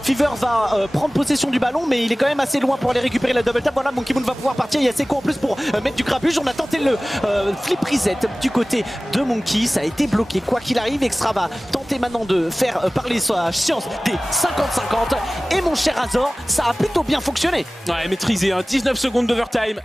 Fever va euh, prendre possession du ballon, mais il est quand même assez loin pour aller récupérer la double tap. Voilà, Monkey Moon va pouvoir partir. Il y a Seiko en plus pour euh, mettre du grabuge. On a tenté le euh, flip reset du côté de Monkey. Ça a été bloqué. Quoi qu'il arrive, Extra va tenter maintenant de faire euh, parler sa science des 50-50. Et mon cher Azor, ça a plutôt bien fonctionné. Ouais, maîtrisé. Hein. 19 secondes d'overtime.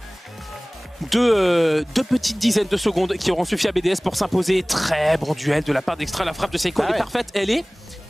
Deux, euh, deux, petites dizaines de secondes qui auront suffi à BDS pour s'imposer. Très bon duel de la part d'Extra. La frappe de Seiko Ah ouais. est parfaite. Elle est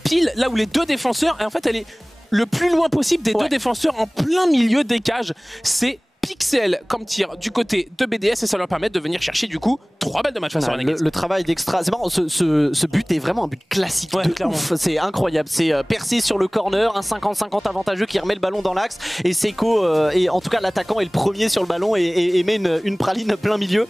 pile là où les deux défenseurs. Et en fait, elle est le plus loin possible des Ouais. deux défenseurs en plein milieu des cages. C'est pixel comme tir du côté de BDS et ça leur permet de venir chercher du coup 3 balles de match face à le, le travail d'extra, c'est marrant, ce, ce- ce but est vraiment un but classique Ouais, de clairement. ouf. C'est incroyable, c'est euh, percé sur le corner, un 50-50 avantageux qui remet le ballon dans l'axe et Seiko, euh, et en tout cas l'attaquant est le premier sur le ballon et, et- et met une, une praline plein milieu.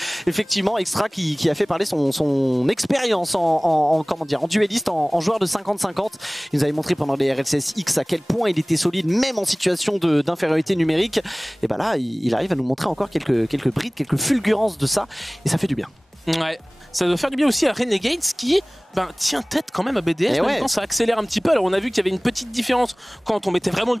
Effectivement, extra qui, qui a fait parler son, son expérience en, en- en- comment dire, en dueliste, en, en joueur de 50-50. Il nous avait montré pendant les RLCS X à quel point il était solide, même en situation de- d'infériorité numérique. Et bah là, il, il arrive à nous montrer encore quelques, quelques brides, quelques fulgurances de ça et ça fait du bien. Ouais. Ça doit faire du bien aussi à Renegades qui ben, tient tête quand même à BDS. Et même ouais. ça accélère un petit peu. Alors, on a vu qu'il y avait une petite différence quand on mettait vraiment le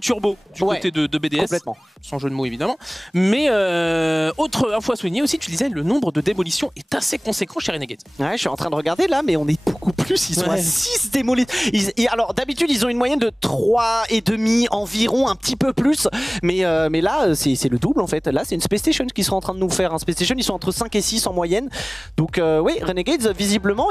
turbo du Ouais. côté de, de BDS. Complètement. Sans jeu de mots, évidemment. Mais euh, autre info à souligner aussi, tu disais, le nombre de démolitions est assez conséquent chez Renegades. Ouais, je suis en train de regarder là, mais on est beaucoup plus. Ils sont à Ouais. 6 démolis. Ils- et alors, d'habitude, ils ont une moyenne de 3 et demi environ, un petit peu plus. Mais, euh, mais là, c'est c'est le double en fait. Là, c'est une Space Station qui sera en train de nous faire. Un Space Station, ils sont entre 5 et 6 en moyenne. Donc, euh, oui, Renegades, visiblement,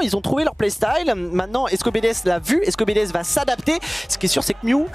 ils ont trouvé leur playstyle. Maintenant, est-ce que BDS l'a vu? Est-ce que BDS va s'adapter? Ce qui est sûr, c'est que Mew,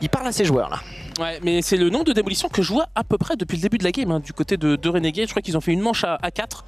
il parle à ses joueurs là. Ouais, mais c'est le nombre de démolitions que je vois à peu près depuis le début de la game. hein, du côté de, de Renegades, je crois qu'ils ont fait une manche à, à 4.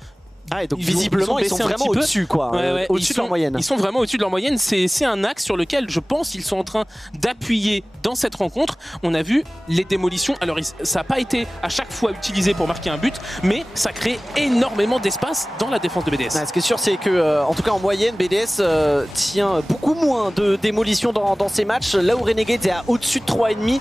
Ah, et donc Ils visiblement, ils ils ont sont, vraiment au-dessus, quoi. Ouais, euh, ouais, au-dessus ils de leur sont- moyenne. Ils sont vraiment au-dessus de leur moyenne. C'est un axe sur lequel je pense ils sont en train d'appuyer dans cette rencontre. On a vu les démolitions. Alors, ça n'a pas été à chaque fois utilisé pour marquer un but, mais ça crée énormément d'espace dans la défense de BDS. Ce qui est sûr, c'est que, euh, en tout cas en moyenne, BDS euh, tient beaucoup moins de démolitions dans, dans ces matchs. Là où Renegade est à au-dessus de 3,5,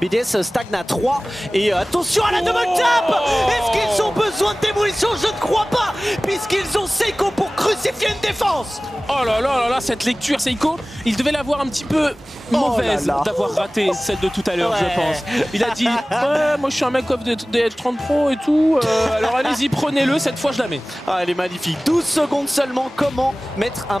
BDS stagne à 3. Et euh, attention à la double tap Est-ce qu'ils ont besoin de démolition? Je ne crois pas, puisqu'ils ont Seiko pour crucifier une défense Oh là là là là, cette lecture, Seiko, il devait l'avoir un petit peu Oh mauvaise d'avoir raté celle de tout à l'heure, Ouais. je pense. Il a dit Ouais, moi je suis un mec off des Edge 30 Pro et tout, euh, alors allez-y, prenez-le, cette fois je la mets. Ah, elle est magnifique. 12 secondes seulement. Comment mettre un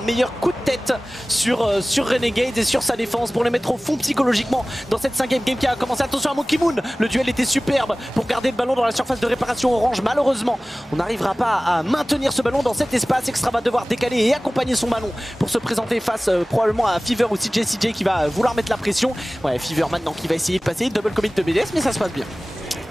meilleur coup de tête sur, euh, sur Renegade et sur sa défense pour les mettre au fond psychologiquement dans cette cinquième game qui a commencé. Attention à Monkey Moon. Le duel était superbe pour garder le ballon dans la surface de réparation orange. Malheureusement, on n'arrivera pas à maintenir ce ballon dans cet espace. Extra va devoir décaler et accompagner son ballon pour se présenter face euh, probablement à Fever ou CJ CJ qui va vouloir mettre la pression. Ouais, Fever maintenant qui va essayer de passer. Double commit de BDS, mais ça se passe bien.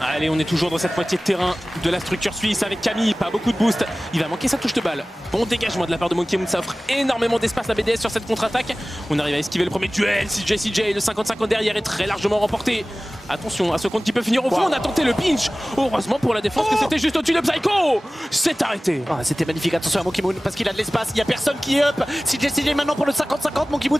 Allez, on est toujours dans cette moitié de terrain de la structure suisse avec Camille, pas beaucoup de boost. Il va manquer sa touche de balle. Bon dégagement de la part de Monkey Moon, ça offre énormément d'espace à BDS sur cette contre-attaque. On arrive à esquiver le premier duel. CJ CJ, le 50-50 derrière est très largement remporté. Attention à ce compte qui peut finir au fond. On a tenté le pinch. Heureusement pour la défense que Oh c'était juste au-dessus de Psycho. C'est arrêté. Ah, C'était magnifique, attention à Monkey Moon parce qu'il a de l'espace, il n'y a personne qui est up. CJ CJ maintenant pour le 50-50, Monkey Moon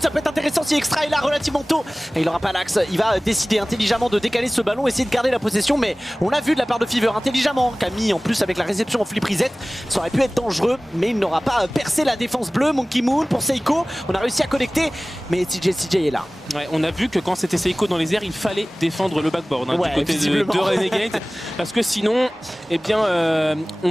ça peut être intéressant si Extra est là relativement tôt. Et il aura pas l'axe, il va décider intelligemment de décaler ce ballon, essayer de garder la possession, mais on a vu de la part de Fever intelligemment. Camille en plus avec la réception en flip reset, ça aurait pu être dangereux, mais il n'aura pas percé la défense bleue. Monkey Moon pour Seiko, on a réussi à connecter, mais CJ CJ est là. Ouais, on a vu que quand c'était Seiko dans les airs, il fallait défendre le backboard hein, Ouais, du côté de, de Renegade. parce que sinon, eh bien, euh, on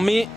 met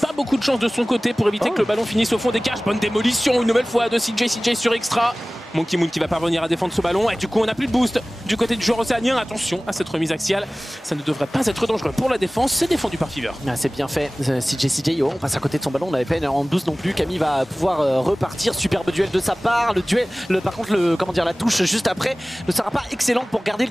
pas beaucoup de chance de son côté pour éviter Oh. que le ballon finisse au fond des cages. Bonne démolition une nouvelle fois de CJ CJ sur Extra. Monkey Moon qui va parvenir à défendre ce ballon. Et du coup, on n'a plus de boost du côté du joueur océanien. Attention à cette remise axiale. Ça ne devrait pas être dangereux pour la défense. C'est défendu par Fever. Ah, c'est bien fait. Euh, CJ CJ, oh, on passe à côté de son ballon. On n'avait pas énormément de boost non plus. Camille va pouvoir euh, repartir. Superbe duel de sa part. Le duel, par contre, le, comment dire, la touche juste après ne sera pas excellente pour garder le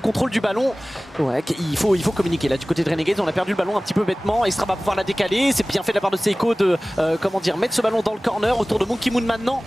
contrôle du ballon. Ouais, il faut, il faut communiquer. Là, du côté de Renegades, on a perdu le ballon un petit peu bêtement. Extra va pouvoir la décaler. C'est bien fait de la part de Seiko de, euh, comment dire, mettre ce ballon dans le corner autour de Monkey Moon maintenant.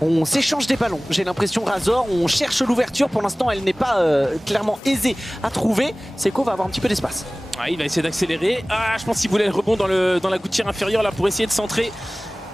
On s'échange des ballons. J'ai l'impression, Razor, on cherche l'ouverture. Pour l'instant, elle n'est pas euh, clairement aisée à trouver. Seiko va avoir un petit peu d'espace. Ah, il va essayer d'accélérer. Ah, je pense qu'il voulait le rebond dans, dans la gouttière inférieure là pour essayer de centrer.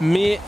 Mais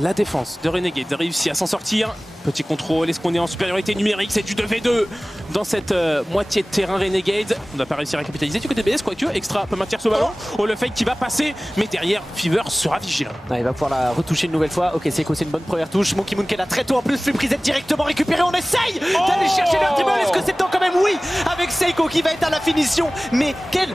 la défense de Renegade a réussi à s'en sortir. Petit contrôle, est-ce qu'on est en supériorité numérique? C'est du 2v2 dans cette euh, moitié de terrain Renegade. On n'a pas réussi à capitaliser du côté BS, quoique Extra peut maintenir ce ballon. Oh, le fake qui va passer, mais derrière, Fever sera vigilant. Ah, il va pouvoir la retoucher une nouvelle fois. Ok, Seiko, c'est une bonne première touche. Monkey Moon là très tôt en plus. Flip reset directement récupéré. On essaye d'aller chercher le dribble. Est-ce que c'est temps quand même? Oui, avec Seiko qui va être à la finition. Mais quelle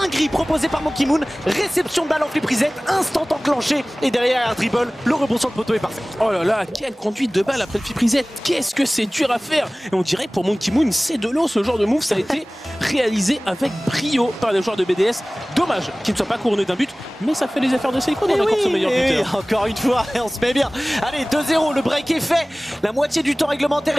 dinguerie proposée par Monkey Moon. Réception de balle en flip reset, instant enclenché. Et derrière, un dribble. Le rebond sur le poteau est parfait. Oh là là, quelle conduite de balle après le flip Qu'est-ce que c'est dur à faire Et on dirait pour Monkey Moon, c'est de l'eau ce genre de move. Ça a été réalisé avec brio par les joueurs de BDS. Dommage qu'il ne soit pas couronné d'un but, mais ça fait les affaires de Seiko dans Eh la oui, course au meilleur eh buteur. oui, Encore une fois, on se met bien. Allez, 2-0, le break est fait. La moitié du temps réglementaire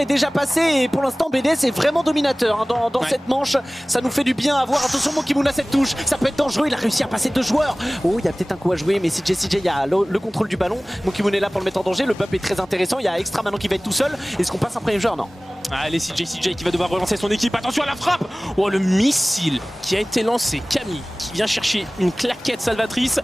est déjà passé et pour l'instant BDS est vraiment dominateur hein, dans, dans Ouais. cette manche. Ça nous fait du bien à voir. Attention, Monkey Moon a cette touche. Ça peut être dangereux. Il a réussi à passer deux joueurs. Oh, il y a peut-être un coup à jouer, mais CJ CJ, il a le, le contrôle du ballon. Moon est là pour le mettre en danger. Le bump est très intéressant. Il y a Extra maintenant qui va être tout seul. Est-ce qu'on passe un premier joueur? Non. Allez, CJ CJ qui va devoir relancer son équipe. Attention à la frappe Oh, le missile qui a été lancé. Camille qui vient chercher une claquette salvatrice.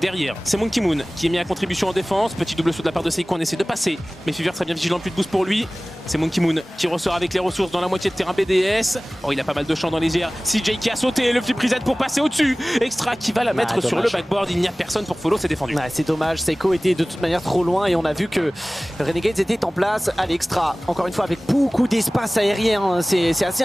Derrière, c'est Monkey Moon qui est mis à contribution en défense. Petit double saut de la part de Seiko, on essaie de passer. Mais Fever très bien vigilant, plus de boost pour lui. C'est Monkey Moon qui ressort avec les ressources dans la moitié de terrain BDS. Oh, il a pas mal de champs dans les airs. CJ qui a sauté, le flip reset pour passer au-dessus. Extra qui va la mettre sur le backboard. Il n'y a personne pour follow, c'est défendu. C'est dommage, Seiko était de toute manière trop loin et on a vu que Renegades était en place à l'extra. Encore une fois, avec beaucoup d'espace aérien, hein. c'est c'est assez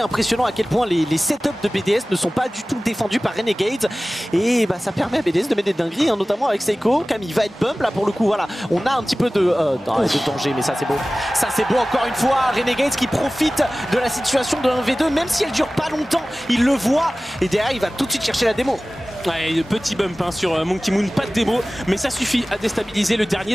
impressionnant à quel point les, les setups de BDS ne sont pas du tout défendus par Renegades. Et bah, ça permet à BDS de mettre des dingueries, hein, notamment avec Seiko. Camille va être bump là pour le coup. Voilà, on a un petit peu de, euh, de danger, mais ça c'est beau. Ça c'est beau encore une fois. Renegades qui profite de la situation de 1v2, même si elle dure pas longtemps, il le voit. Et derrière, il va tout de suite chercher la démo. Ouais, petit bump hein, sur euh, Monkey Moon, pas de démo, mais ça suffit à déstabiliser le dernier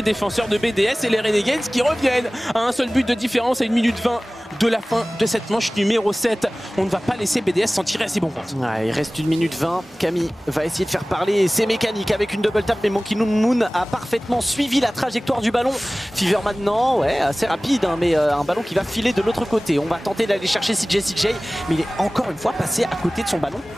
défenseur de BDS et les Renegades qui reviennent à un seul but de différence à 1 minute 20 de la fin de cette manche numéro 7. On ne va pas laisser BDS s'en tirer à ses bons comptes. Ouais, il reste une minute 20. Camille va essayer de faire parler ses mécaniques avec une double tap, mais Monkey Moon a parfaitement suivi la trajectoire du ballon. Fever maintenant, ouais, assez rapide, hein, mais euh, un ballon qui va filer de l'autre côté. On va tenter d'aller chercher CJ CJ, mais il est encore une fois passé à côté de son ballon.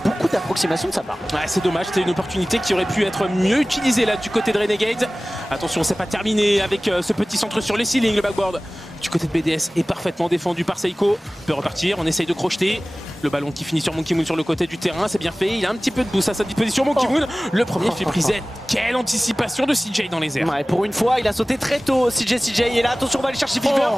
Beaucoup d'approximation de sa part. Ouais, c'est dommage, c'était une opportunité qui aurait pu être mieux utilisée là du côté de Renegades. Attention, c'est pas terminé avec euh, ce petit centre sur les ceilings, le backboard du côté de BDS est parfaitement défendu par Seiko. Peut repartir, on essaye de crocheter. Le ballon qui finit sur Monkey Moon sur le côté du terrain, c'est bien fait. Il a un petit peu de boost à sa disposition, Monkey Oh. Moon. Le premier flip reset. Quelle anticipation de CJ dans les airs. Ouais, pour une fois, il a sauté très tôt. CJ CJ est là. Attention, on va aller chercher Fever. Oh.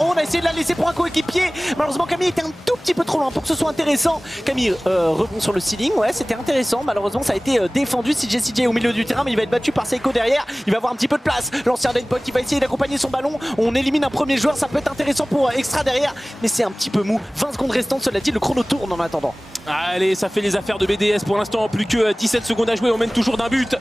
Oh, on a essayé de la laisser pour un coéquipier. Malheureusement, Camille était un tout petit peu trop loin pour que ce soit intéressant. Camille euh, rebond sur le ceiling. Ouais, c'était intéressant. Malheureusement, ça a été euh, défendu. CJ CJ au milieu du terrain, mais il va être battu par Seiko derrière. Il va avoir un petit peu de place. L'ancien Deadpool qui va essayer d'accompagner son ballon. On élimine un premier joueur. Ça peut être intéressant pour euh, Extra derrière, mais c'est un petit peu mou. 20 secondes restantes, cela dit, le chrono tourne en attendant. Allez, ça fait les affaires de BDS pour l'instant. Plus que euh, 17 secondes à jouer. On mène toujours d'un but.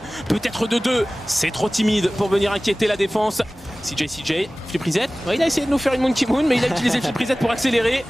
Peut-être de deux. C'est trop timide pour venir inquiéter la défense. CJ CJ, flip reset. Il a essayé de nous faire une Monkey Moon, mais il a utilisé flip reset pour accélérer.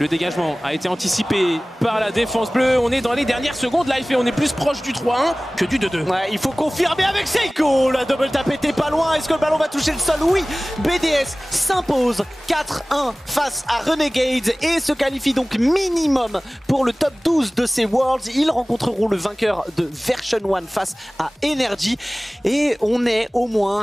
Le dégagement a été anticipé par la défense bleue. On est dans les dernières secondes là et on est plus proche du 3-1 que du 2-2. Ouais, il faut confirmer avec Seiko. La double tap était pas loin. Est-ce que le ballon va toucher le sol? Oui. BDS s'impose 4-1 face à Renegades et se qualifie donc minimum pour le top 12 de ces Worlds. Ils rencontreront le vainqueur de Version 1 face à Energy. Et on est au moins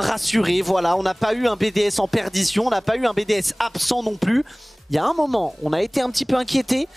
rassuré. Voilà, on n'a pas eu un BDS en perdition. On n'a pas eu un BDS absent non plus. Il y a un moment, on a été un petit peu inquiété,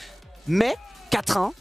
mais 4-1,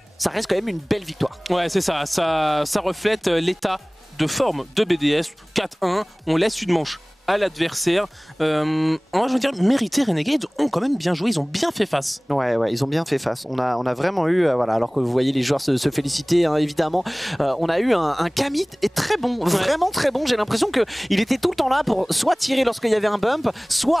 ça reste quand même une belle victoire. Ouais, c'est ça. ça. Ça reflète euh, l'état de forme de BDS. 4-1, on laisse une manche à l'adversaire. Euh, je veux dire, mérité, Renegades ont quand même bien joué, ils ont bien fait face. Ouais, ouais, ils ont bien fait face. On a, on a vraiment eu, euh, voilà, alors que vous voyez les joueurs se, se féliciter, hein, évidemment, euh, on a eu un, un Kamit est très bon, vraiment très bon. J'ai l'impression qu'il était tout le temps là pour soit tirer lorsqu'il y avait un bump, soit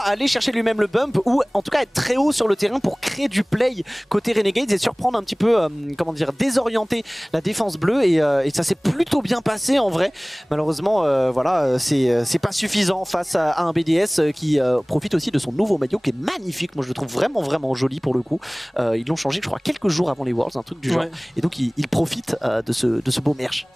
aller chercher lui-même le bump, ou en tout cas être très haut sur le terrain pour créer du play côté Renegades et surprendre un petit peu, euh, comment dire, désorienter la défense bleue. Et, et ça s'est plutôt bien passé en vrai. Malheureusement, voilà, c'est c'est pas suffisant face à, un BDS euh, qui euh, profite aussi de son nouveau maillot qui est magnifique. Moi, je le trouve vraiment, vraiment joli pour le coup. Euh, ils l'ont changé, je crois, quelques jours avant les Worlds, un truc du genre. Ouais. Et donc, ils il profitent euh, de, ce, de ce beau merch.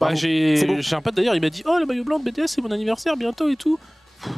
Bah. J'ai un pote d'ailleurs, il m'a dit Oh, le maillot blanc de BDS, c'est mon anniversaire bientôt et tout.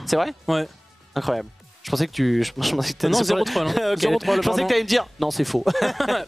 C'est vrai? Ouais. Incroyable. Je pensais que tu. Je, pensais que non, c'est zéro pas- troll. hein. Ok. Zéro troll, Je pensais que tu allais me dire non, c'est faux.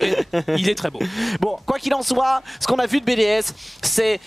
Il est très beau. bon, quoi qu'il en soit, ce qu'on a vu de BDS, c'est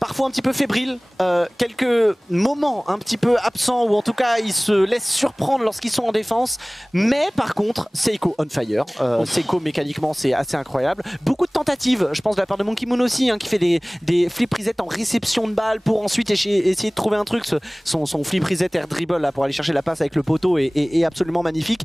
parfois un petit peu fébrile, euh, quelques moments un petit peu absents ou en tout cas ils se laissent surprendre lorsqu'ils sont en défense. Mais par contre, Seiko on fire. Euh, Seiko mécaniquement c'est assez incroyable. Beaucoup de tentatives, je pense de la part de Monkey Moon aussi, hein, qui fait des, des flip reset en réception de balle pour ensuite essayer, de trouver un truc. Son, son flip reset air dribble là pour aller chercher la passe avec le poteau est, est- est absolument magnifique.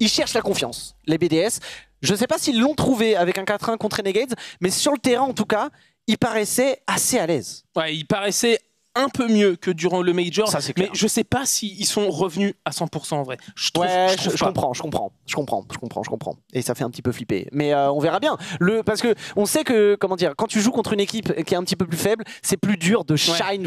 Ils cherchent la confiance, les BDS. Je sais pas s'ils l'ont trouvé avec un 4-1 contre Renegades, mais sur le terrain en tout cas, ils paraissaient assez à l'aise. Ouais, il paraissait un peu mieux que durant le Major, Ça, mais je sais pas s'ils sont revenus à 100% en vrai. Je trouve, Ouais, je comprends, je comprends, je comprends, je comprends, je comprends. Et ça fait un petit peu flipper. Mais euh, on verra bien. Le, parce que on sait que, comment dire, quand tu joues contre une équipe qui est un petit peu plus faible, c'est plus dur de shine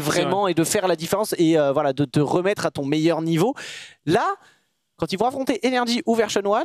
vraiment et de faire la différence et euh, voilà, de te remettre à ton meilleur niveau. Là, quand ils vont affronter Energy ou Version 1,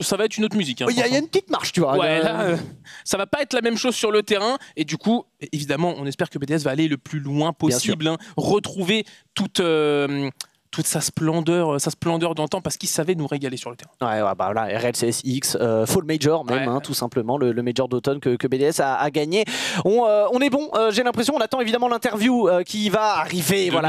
Ça va être une autre musique. hein, il y, a- il y a une petite marche, tu vois. Ouais, Euh, là, euh, ça va pas être la même chose sur le terrain. Et du coup, évidemment, on espère que BDS va aller le plus loin possible, hein, retrouver toute, euh, toute sa splendeur, euh, sa splendeur d'antan, parce qu'il savait nous régaler sur le terrain. Ouais, ouais, bah là, RLCSX, euh, Fall Major même, Ouais. hein, tout simplement, le, le Major d'automne que, que BDS a, a gagné. On, euh, on est bon, euh, j'ai l'impression, on attend évidemment l'interview euh, qui va arriver, De voilà,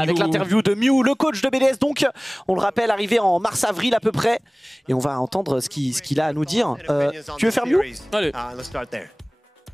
avec l'interview de Mew, le coach de BDS. Donc, on le rappelle, arrivé en mars-avril à peu près, et on va entendre ce qu'il a à nous dire. Euh, tu veux faire Mew Allez. Uh, let's start there.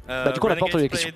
Bah, du coup, on apporte les questions.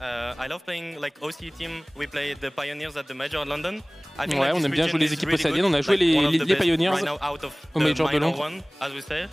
Uh, I love playing like OC team. We played the Pioneers at the Major London. Think Ouais, on aime bien jouer les équipes good, On a joué les- les- les Pioneers au Major de Londres. one, as we say.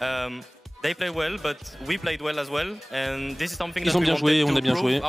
Um, they play well, but we played well as well, and this is something Ils that ont we bien joué, on to a bien joué.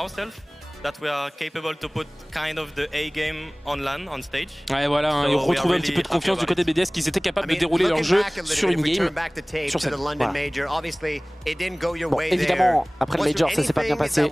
That we are capable to put kind of the A game on LAN on stage. Ouais, voilà, hein, So retrouver un petit peu de confiance du côté. BDS qu'ils étaient capables I de dérouler leur jeu sur une game. turn back the tape sur to the scène. London Voilà. Major, obviously, it didn't go your Bon, way évidemment, there. après le Major, ça s'est pas bien passé. Euh,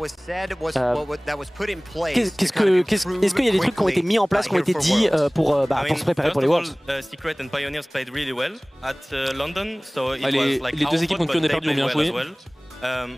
Qu'est-ce que, est-ce qu'il y a des trucs qui ont été mis en place, qui ont été dit for euh, pour, euh, bah, I pour mean, se préparer pour les Worlds? uh, Secret and Pioneers played really well at London, so it les- was like les deux équipes ont on a perdu, bien joué. Um,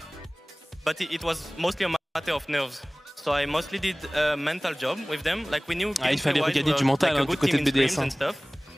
but it was mostly a matter of nerves. So I mostly did a mental job with them. Like we knew Ah, il fallait we du mental, like, hein, du côté de BDS, hein.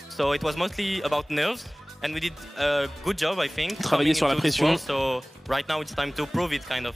So it was mostly about nerves, and we did a good job, I think. Travailler sur la pression. world, So right now it's time to prove it, kind of.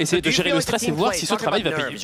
Essayer Do de you gérer feel le stress et team voir plays- si ce travail va payer.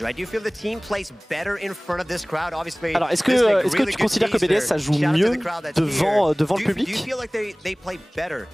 Alors, est-ce que, est-ce que tu considères que BDS, ça joue mieux devant, euh, devant le public?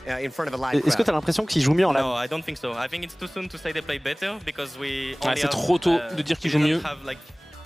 uh, live Est-ce que tu as l'impression qu'ils jouent mieux en we Ah, c'est trop tôt uh, de dire qu'ils jouent mieux.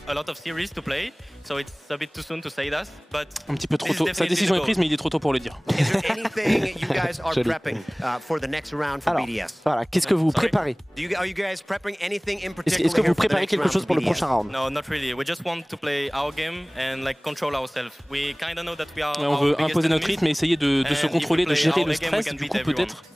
A lot of series to play, so it's a bit too soon to say that. But Un petit peu trop tôt. Sa décision est prise, mais il est trop tôt pour le dire. Is there anything you guys are Joli. prepping uh, for the next round for Alors, BDS? voilà, qu'est-ce que vous Sorry. préparez? Do you, are you guys prepping anything in Est-ce particular est-ce que here vous for the préparez next quelque round chose pour le BDS? prochain round? No, not really. We just want to play our game and like control ourselves. We kind of know that we are. Ouais, on our veut biggest imposer notre enemies. rythme et essayer de, de se And if we contrôler, de play gérer our le game, we stress. can Du beat coup, everyone. peut-être See,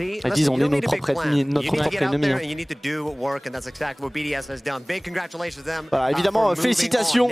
Ils disent, on you est notre propre get out ennemi, there hein. and you need to do work, and that's exactly what BDS has done. Big congratulations to them. Voilà, uh, évidemment, félicitations.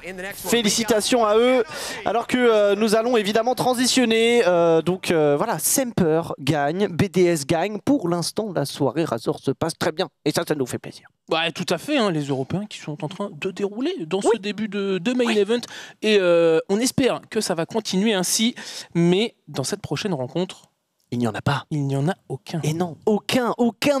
Félicitations à eux. Alors que euh, nous allons évidemment transitionner. euh, donc euh, voilà, Semper gagne, BDS gagne. Pour l'instant, la soirée Razor se passe très bien. Et ça, ça nous fait plaisir. Bah, tout à fait, hein, les Européens qui sont en train de dérouler dans ce début de, de main event. Et euh, on espère que ça va continuer ainsi. Mais dans cette prochaine rencontre, Il n'y en a pas. il n'y en a aucun. Et non, aucun, aucun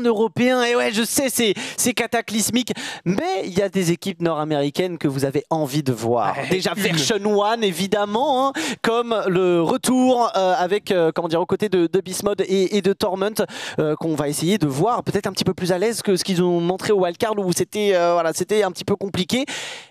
Européen. Et ouais, je sais, c'est, cataclysmique. Mais il y a des équipes nord-américaines que vous avez envie de voir. Ouais, Déjà, une. Version One, évidemment, hein, comme le retour euh, avec, euh, comment dire, aux côtés de, de Bismod et, et de Torment, euh, qu'on va essayer de voir peut-être un petit peu plus à l'aise que ce qu'ils ont montré au Wildcard où c'était, voilà, c'était un petit peu compliqué.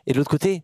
Et de l'autre côté,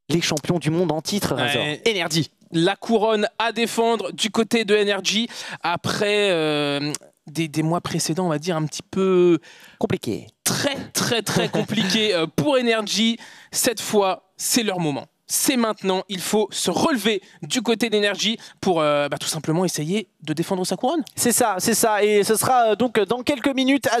les champions du monde en titre, Razor. Ouais. Energy. La couronne à défendre du côté de Energy après euh, des, des mois précédents, on va dire un petit peu Compliqué. très très très compliqué euh, pour Energy. Cette fois, c'est leur moment. C'est maintenant, il faut se relever du côté d'Energy pour euh, bah, tout simplement essayer de défendre sa couronne. C'est ça, c'est ça. Et ce sera euh, donc dans quelques minutes à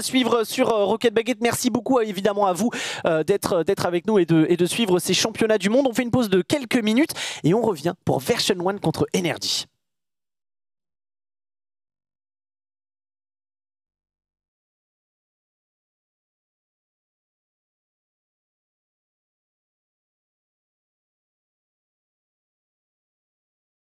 suivre sur euh, Rocket Baguette. Merci beaucoup évidemment à vous d'être d'être avec nous et de, et de suivre ces championnats du monde. On fait une pause de quelques minutes et on revient pour Version 1 contre Energy.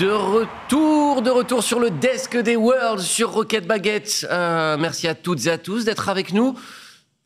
De retour, de retour sur le desk des Worlds sur Rocket Baguette. Euh, merci à toutes et à tous d'être avec nous.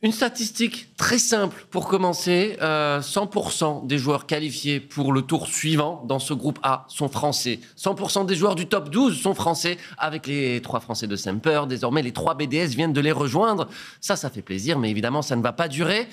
Une statistique très simple pour commencer. Euh, 100% des joueurs qualifiés pour le tour suivant dans ce groupe A sont français. 100% des joueurs du top 12 sont français avec les trois français de Semper. Désormais, les trois BDS viennent de les rejoindre. Ça, ça fait plaisir, mais évidemment, ça ne va pas durer.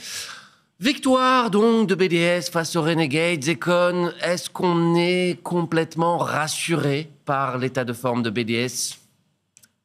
Victoire donc de BDS face aux Renegades. Econ, est-ce qu'on est complètement rassuré par l'état de forme de BDS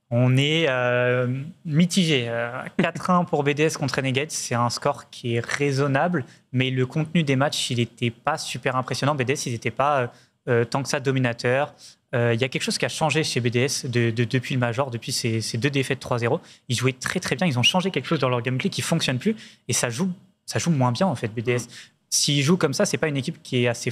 On est euh, mitigé. Euh, 4-1 pour BDS contre Renegades, c'est un score qui est raisonnable, mais le contenu des matchs, il n'était pas super impressionnant. BDS, ils n'étaient pas euh, euh, tant que ça dominateurs. Euh, Il y a quelque chose qui a changé chez BDS de- de- depuis le Major, depuis ces, ces deux défaites 3-0. Ils jouaient très très bien, ils ont changé quelque chose dans leur gameplay qui fonctionne plus, et ça joue, ça joue moins bien en fait, BDS. S'ils jouent comme ça, c'est pas une équipe qui est assez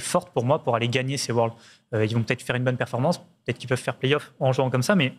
forte pour moi pour aller gagner ces Worlds. Euh, ils vont peut-être faire une bonne performance, peut-être qu'ils peuvent faire playoff en jouant comme ça, mais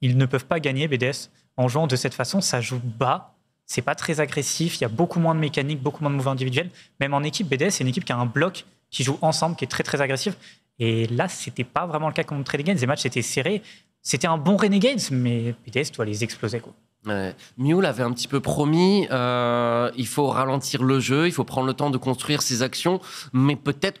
ils ne peuvent pas gagner BDS en jouant de cette façon. Ça joue bas, c'est pas très agressif, il y a beaucoup moins de mécanique, beaucoup moins de mouvements individuels. Même en équipe, BDS, c'est une équipe qui a un bloc qui joue ensemble, qui est très très agressif. Et là, c'était pas vraiment le cas contre Renegades. Les matchs étaient serrés. C'était un bon Renegades, mais BDS doit les exploser. Quoi. Ouais. Mew l'avait un petit peu promis, euh, il faut ralentir le jeu, il faut prendre le temps de construire ses actions, mais peut-être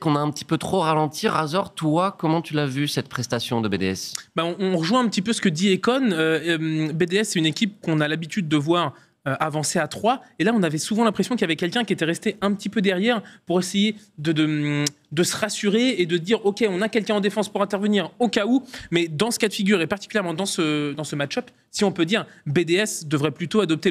qu'on a un petit peu trop ralenti. Razor, toi, comment tu l'as vu cette prestation de BDS Bah, on, rejoint un petit peu ce que dit Econ. Euh, euh, BDS, c'est une équipe qu'on a l'habitude de voir euh, avancer à 3. Et là, on avait souvent l'impression qu'il y avait quelqu'un qui était resté un petit peu derrière pour essayer de, de, de se rassurer et de dire OK, on a quelqu'un en défense pour intervenir au cas où. Mais dans ce cas de figure, et particulièrement dans ce, dans ce match-up, si on peut dire, BDS devrait plutôt adopter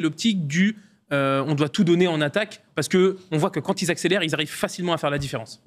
l'optique du. euh, on doit tout donner en attaque parce que on voit que quand ils accélèrent, ils arrivent facilement à faire la différence.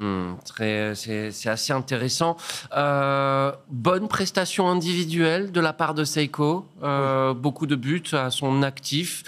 Très- C'est assez intéressant. Euh, bonne prestation individuelle de la part de Seiko, euh, beaucoup de buts à son actif.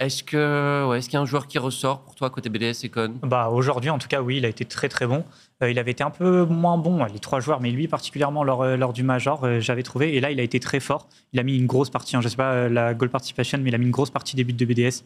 Est-ce que ouais, est-ce qu'il y a un joueur qui ressort pour toi côté BDS Econ Bah, Aujourd'hui, en tout cas, oui, il a été très très bon. Euh, il avait été un peu moins bon, les trois joueurs, mais lui particulièrement lors, euh, lors du Major, euh, j'avais trouvé. Et là, il a été très fort. Il a mis une grosse partie, hein, je ne sais pas la goal participation, mais il a mis une grosse partie des buts de BDS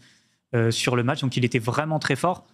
euh, sur le match. Donc il était vraiment très fort.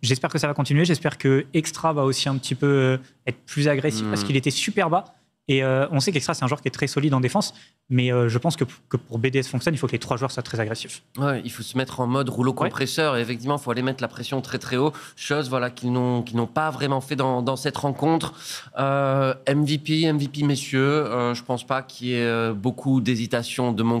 J'espère que ça va continuer. J'espère que Extra va aussi un petit peu être plus agressif parce qu'il était super bas. Et euh, on sait qu'Extra, c'est un joueur qui est très solide en défense. Mais euh, je pense que, que pour BDS fonctionne, il faut que les trois joueurs soient très agressifs. Ouais, il faut se mettre en mode rouleau compresseur. Et effectivement, il faut aller mettre la pression très très haut. Chose voilà, qu'ils n'ont pas vraiment fait dans, dans cette rencontre. Euh, MVP, MVP messieurs, je pense pas qu'il y ait beaucoup d'hésitation de mon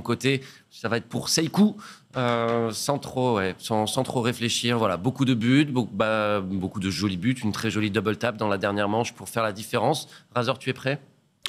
côté. Ça va être pour Seikou. euh, sans trop, ouais, sans, sans trop réfléchir, voilà, beaucoup de buts, beaucoup, bah, beaucoup de jolis buts, une très jolie double tap dans la dernière manche pour faire la différence. Razor, tu es prêt?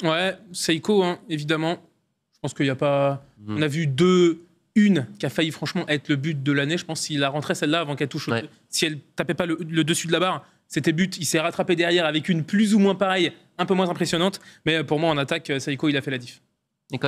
Ouais, Seiko, hein, évidemment. Je pense qu'il n'y a pas. Mhm. On a vu deux, une qui a failli franchement être le but de l'année. Je pense s'il a rentré celle-là avant qu'elle touche. Ouais. Si elle tapait pas le, le dessus de la barre, c'était but. Il s'est rattrapé derrière avec une plus ou moins pareille, un peu moins impressionnante. Mais pour moi, en attaque, Seiko, il a fait la diff.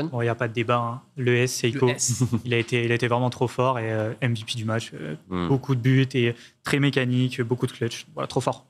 Bon, il n'y a pas de débat. hein. Le S, Seiko, Le S. il, a été, il a été vraiment trop fort et euh, MVP du match. euh, Hmm. Beaucoup de buts et très mécanique, beaucoup de clutch. Voilà, trop fort.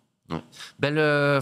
Belle, euh,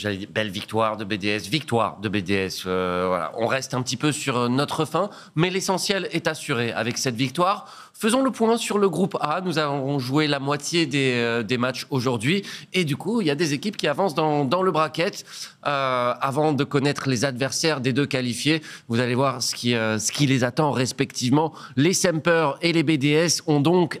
belle, victoire de BDS, victoire de BDS. euh, on reste un petit peu sur euh, notre fin, mais l'essentiel est assuré avec cette victoire. Faisons le point sur le groupe A. Nous avons joué la moitié des, euh, des matchs aujourd'hui, et du coup, il y a des équipes qui avancent dans, le bracket. Euh, avant de connaître les adversaires des deux qualifiés, vous allez voir ce qui, euh, les attend respectivement. Les Semper et les BDS ont donc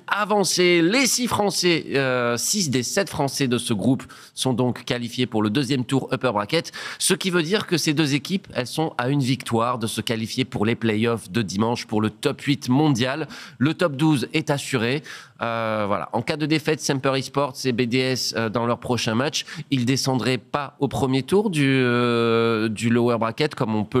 avancé. Les six Français, euh, six des sept Français de ce groupe sont donc qualifiés pour le deuxième tour upper bracket, ce qui veut dire que ces deux équipes, elles sont à une victoire de se qualifier pour les playoffs de dimanche pour le top 8 mondial. Le top 12 est assuré. Euh, voilà. En cas de défaite, Semper Esports et BDS euh, dans leur prochain match, ils descendraient pas au premier tour du, euh, du lower bracket, comme on peut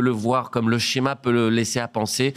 le voir, comme le schéma peut le laisser à penser.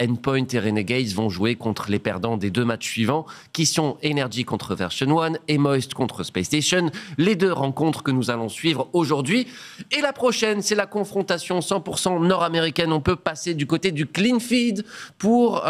Endpoint et Renegades vont jouer contre les perdants des deux matchs suivants, qui sont Energy contre Version 1 et Moist contre Space Station. Les deux rencontres que nous allons suivre aujourd'hui. Et la prochaine, c'est la confrontation 100% nord-américaine. On peut passer du côté du clean feed pour,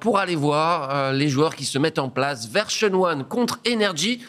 pour aller voir les joueurs qui se mettent en place. Version 1 contre Energy.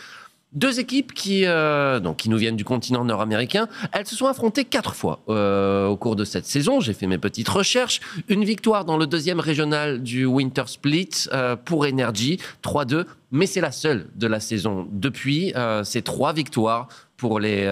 Deux équipes qui, euh, donc, qui nous viennent du continent nord-américain, elles se sont affrontées quatre fois euh, au cours de cette saison. J'ai fait mes petites recherches. Une victoire dans le deuxième régional du Winter Split euh, pour Energy, 3-2, mais c'est la seule de la saison. Depuis, c'est trois victoires pour les,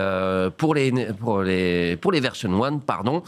pour les, pour les, pour les Version 1, pardon.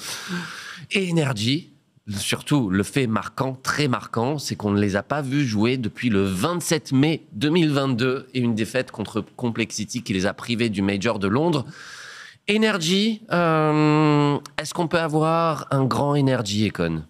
Et Energy, surtout le fait marquant, très marquant, c'est qu'on ne les a pas vus jouer depuis le 27 mai 2022 et une défaite contre Complexity qui les a privés du Major de Londres. Energy, euh, est-ce qu'on peut avoir un grand Energy, Econ?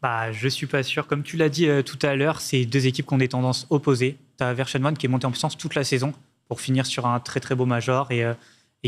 Bah, je suis pas sûr. Comme tu l'as dit euh, tout à l'heure, c'est deux équipes qui ont des tendances opposées. Tu as Version One qui est monté en puissance toute la saison pour finir sur un très très beau major et, euh,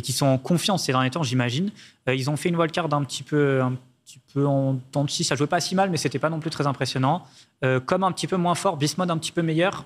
qui sont en confiance ces derniers temps, j'imagine. Ils ont fait une wildcard un petit peu, petit peu en temps de scie. Ça jouait pas si mal, mais c'était pas non plus très impressionnant. Euh, comme un petit peu moins fort, Bismod un petit peu meilleur.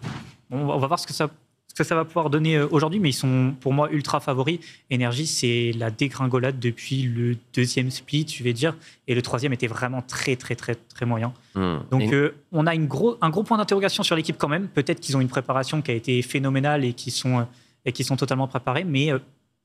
On va, on va voir ce que ça ce que ça va pouvoir donner euh, aujourd'hui, mais ils sont pour moi ultra favoris. Énergie, c'est la dégringolade depuis le deuxième split, je vais dire, et le troisième était vraiment très très très très moyen. Hmm. Donc euh, on a une gros, un gros point d'interrogation sur l'équipe quand même. Peut-être qu'ils ont une préparation qui a été phénoménale et qui sont, et qui sont totalement préparés, mais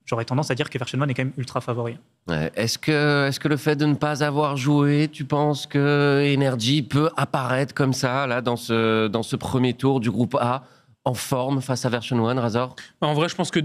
j'aurais tendance à dire que Version One est quand même ultra favori. Ouais. Est-ce que, est que le fait de ne pas avoir joué, tu penses que Energy peut apparaître comme ça, là, dans ce, dans ce premier tour du groupe A, en forme face à Version 1, Razor En vrai, je pense que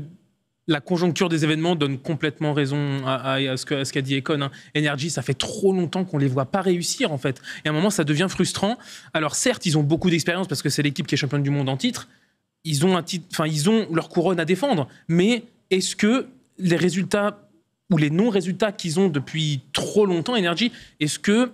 la conjoncture des événements donne complètement raison à, à- à ce qu'a dit Econ. hein. Energy, ça fait trop longtemps qu'on les voit pas réussir, en fait. Et à un moment, ça devient frustrant. Alors, certes, ils ont beaucoup d'expérience parce que c'est l'équipe qui est championne du monde en titre. Ils ont, un titre, enfin, ils ont leur couronne à défendre. Mais est-ce que les résultats ou les non-résultats qu'ils ont depuis trop longtemps, Energy, est-ce que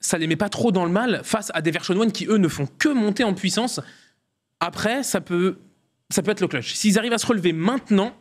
ça les met pas trop dans le mal face à des Version One qui, eux, ne font que monter en puissance? Après, ça peut ça peut être le clutch. S'ils arrivent à se relever maintenant,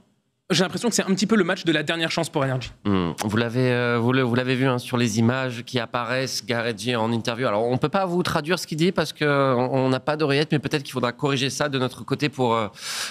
j'ai l'impression que c'est un petit peu le match de la dernière chance pour Energy. Hmm. Vous l'avez, euh, vous l'avez vu hein, sur les images qui apparaissent, Gareth J en interview. Alors, on peut pas vous traduire ce qu'il dit parce qu'on on n'a pas d'oreillette, mais peut-être qu'il faudra corriger ça de notre côté pour, euh,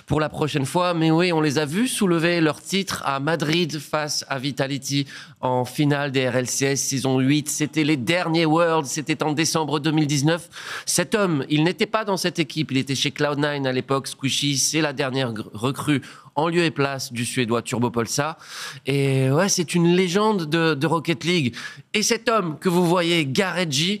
pour la prochaine fois. Mais oui, on les a vus soulever leur titre à Madrid face à Vitality en finale des RLCS saison 8. C'était les derniers Worlds, c'était en décembre 2019. Cet homme, il n'était pas dans cette équipe, il était chez Cloud9 à l'époque. Squishy, c'est la dernière recrue en lieu et place du Suédois Turbo Polsa. Et ouais, c'est une légende de, Rocket League. Et cet homme que vous voyez, Gareth J,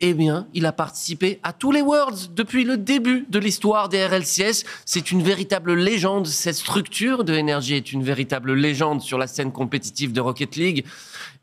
eh bien, il a participé à tous les Worlds depuis le début de l'histoire des RLCS. C'est une véritable légende. Cette structure de énergie est une véritable légende sur la scène compétitive de Rocket League.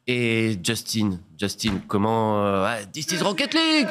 Et Justin, Justin, comment... euh, ouais, this is Rocket League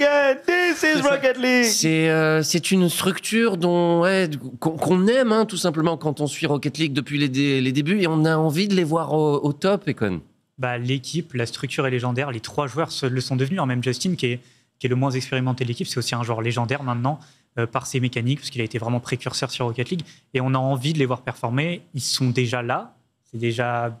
This is Rocket League c'est euh, c'est une structure dont ouais, qu'on aime hein, tout simplement quand on suit Rocket League depuis les, dé- les débuts et on a envie de les voir au, au top, Econ. Bah, L'équipe, la structure est légendaire. Les trois joueurs se- le sont devenus. hein. Même Justin, qui est, qui est le moins expérimenté de l'équipe, c'est aussi un joueur légendaire maintenant euh, par ses mécaniques, parce qu'il a été vraiment précurseur sur Rocket League. Et on a envie de les voir performer. Ils sont déjà là. C'est déjà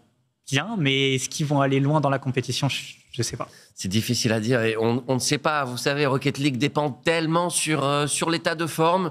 bien. Mais est-ce qu'ils vont aller loin dans la compétition? Je ne sais pas. C'est difficile à dire et on, on ne sait pas. Vous savez, Rocket League dépend tellement sur, euh, sur l'état de forme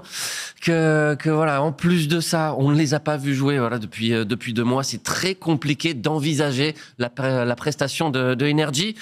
que, que voilà. En plus de ça, on ne les a pas vus jouer voilà depuis euh, depuis deux mois. C'est très compliqué d'envisager la, la prestation de, de Energy.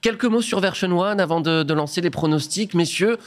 Quelques mots sur Version 1 avant de, de lancer les pronostics, messieurs.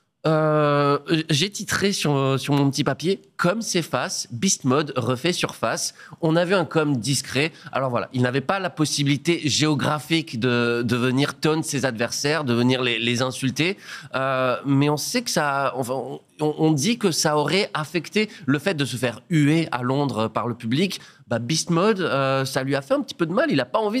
Euh, J'ai titré sur, mon petit papier comme c'est face, Beast Mode refait surface. On a vu un com discret. Alors voilà, il n'avait pas la possibilité géographique de, venir tonner ses adversaires, de venir les, insulter. Euh, mais on sait que ça, enfin, on, dit que ça aurait affecté le fait de se faire huer à Londres par le public. Bah, Beast Mode, euh, ça lui a fait un petit peu de mal. Il n'a pas envie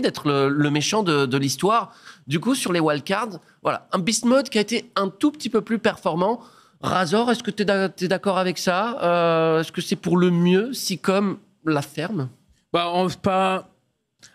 d'être le, méchant de l'histoire. Du coup, sur les wildcards, voilà, un Beast Mode qui a été un tout petit peu plus performant. Razor, est-ce que tu es d'accord avec ça? Euh, Est-ce que c'est pour le mieux si comme la ferme? Bah, en- pas.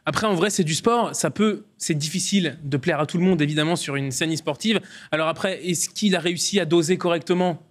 Après, en vrai, c'est du sport. Ça peut, c'est difficile de plaire à tout le monde, évidemment, sur une scène sportive. Alors après, est-ce qu'il a réussi à doser correctement?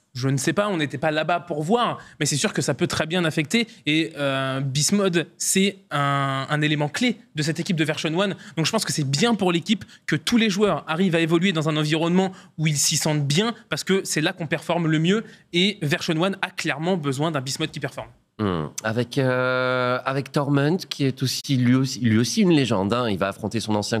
Je ne sais pas. On n'était pas là-bas pour voir, mais c'est sûr que ça peut très bien affecter. Et euh, Bismode, c'est un, élément clé de cette équipe de Version One. Donc, je pense que c'est bien pour l'équipe que tous les joueurs arrivent à évoluer dans un environnement où ils s'y sentent bien, parce que c'est là qu'on performe le mieux. Et Version One a clairement besoin d'un Bismode qui performe. Hmm. Avec, euh, avec Torment, qui est aussi lui, aussi une légende. hein. Il va affronter son ancien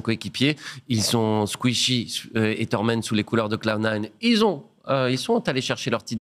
coéquipier. Ils sont Squishy euh, et Torment sous les couleurs de Cloud9. Ils, ont, ils sont allés chercher leur titre